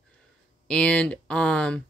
And um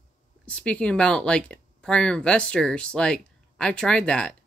speaking about like prior investors. Like I've tried that.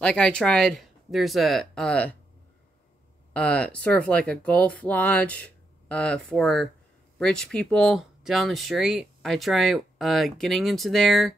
Like I tried. There's a uh sort of like a golf lodge uh for rich people down the street. I try uh getting into there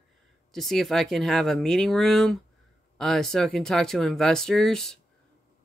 to see if I can have a meeting room uh so I can talk to investors.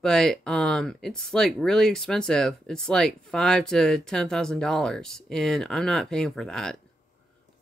But um it's like really expensive. It's like five to ten thousand dollars and I'm not paying for that.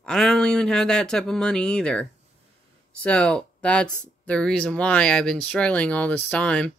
I don't even have that type of money either. So that's the reason why I've been struggling all this time.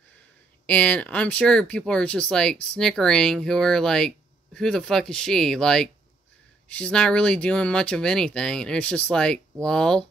And I'm sure people are just like snickering who are like, who the fuck is she? Like, she's not really doing much of anything. And it's just like, well,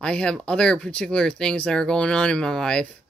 I have other particular things that are going on in my life.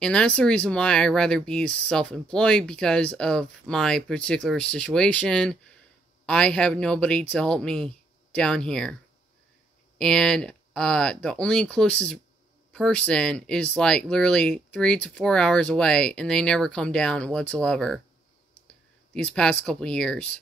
And that's the reason why I rather be self employed because of my particular situation. I have nobody to help me down here. And uh, the only closest person is like literally three to four hours away, and they never come down whatsoever. These past couple years,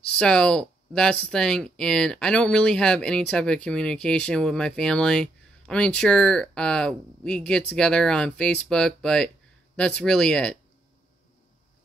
so that's the thing, and I don't really have any type of communication with my family. I mean, sure, uh, we get together on Facebook, but that's really it.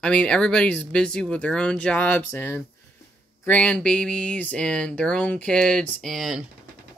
I mean, everybody's busy with their own jobs and grandbabies and their own kids and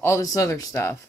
all this other stuff.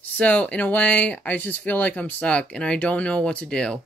So, in a way, I just feel like I'm stuck and I don't know what to do.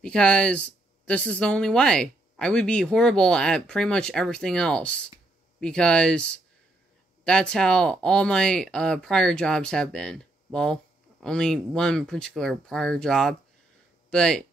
Because this is the only way. I would be horrible at pretty much everything else. Because that's how all my uh, prior jobs have been. Well, only one particular prior job. But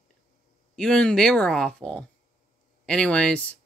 even they were awful. Anyways,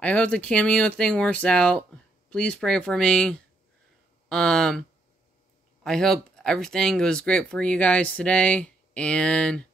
I hope the cameo thing works out. Please pray for me. Um, I hope everything goes great for you guys today, and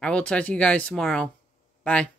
I will talk to you guys tomorrow. Bye.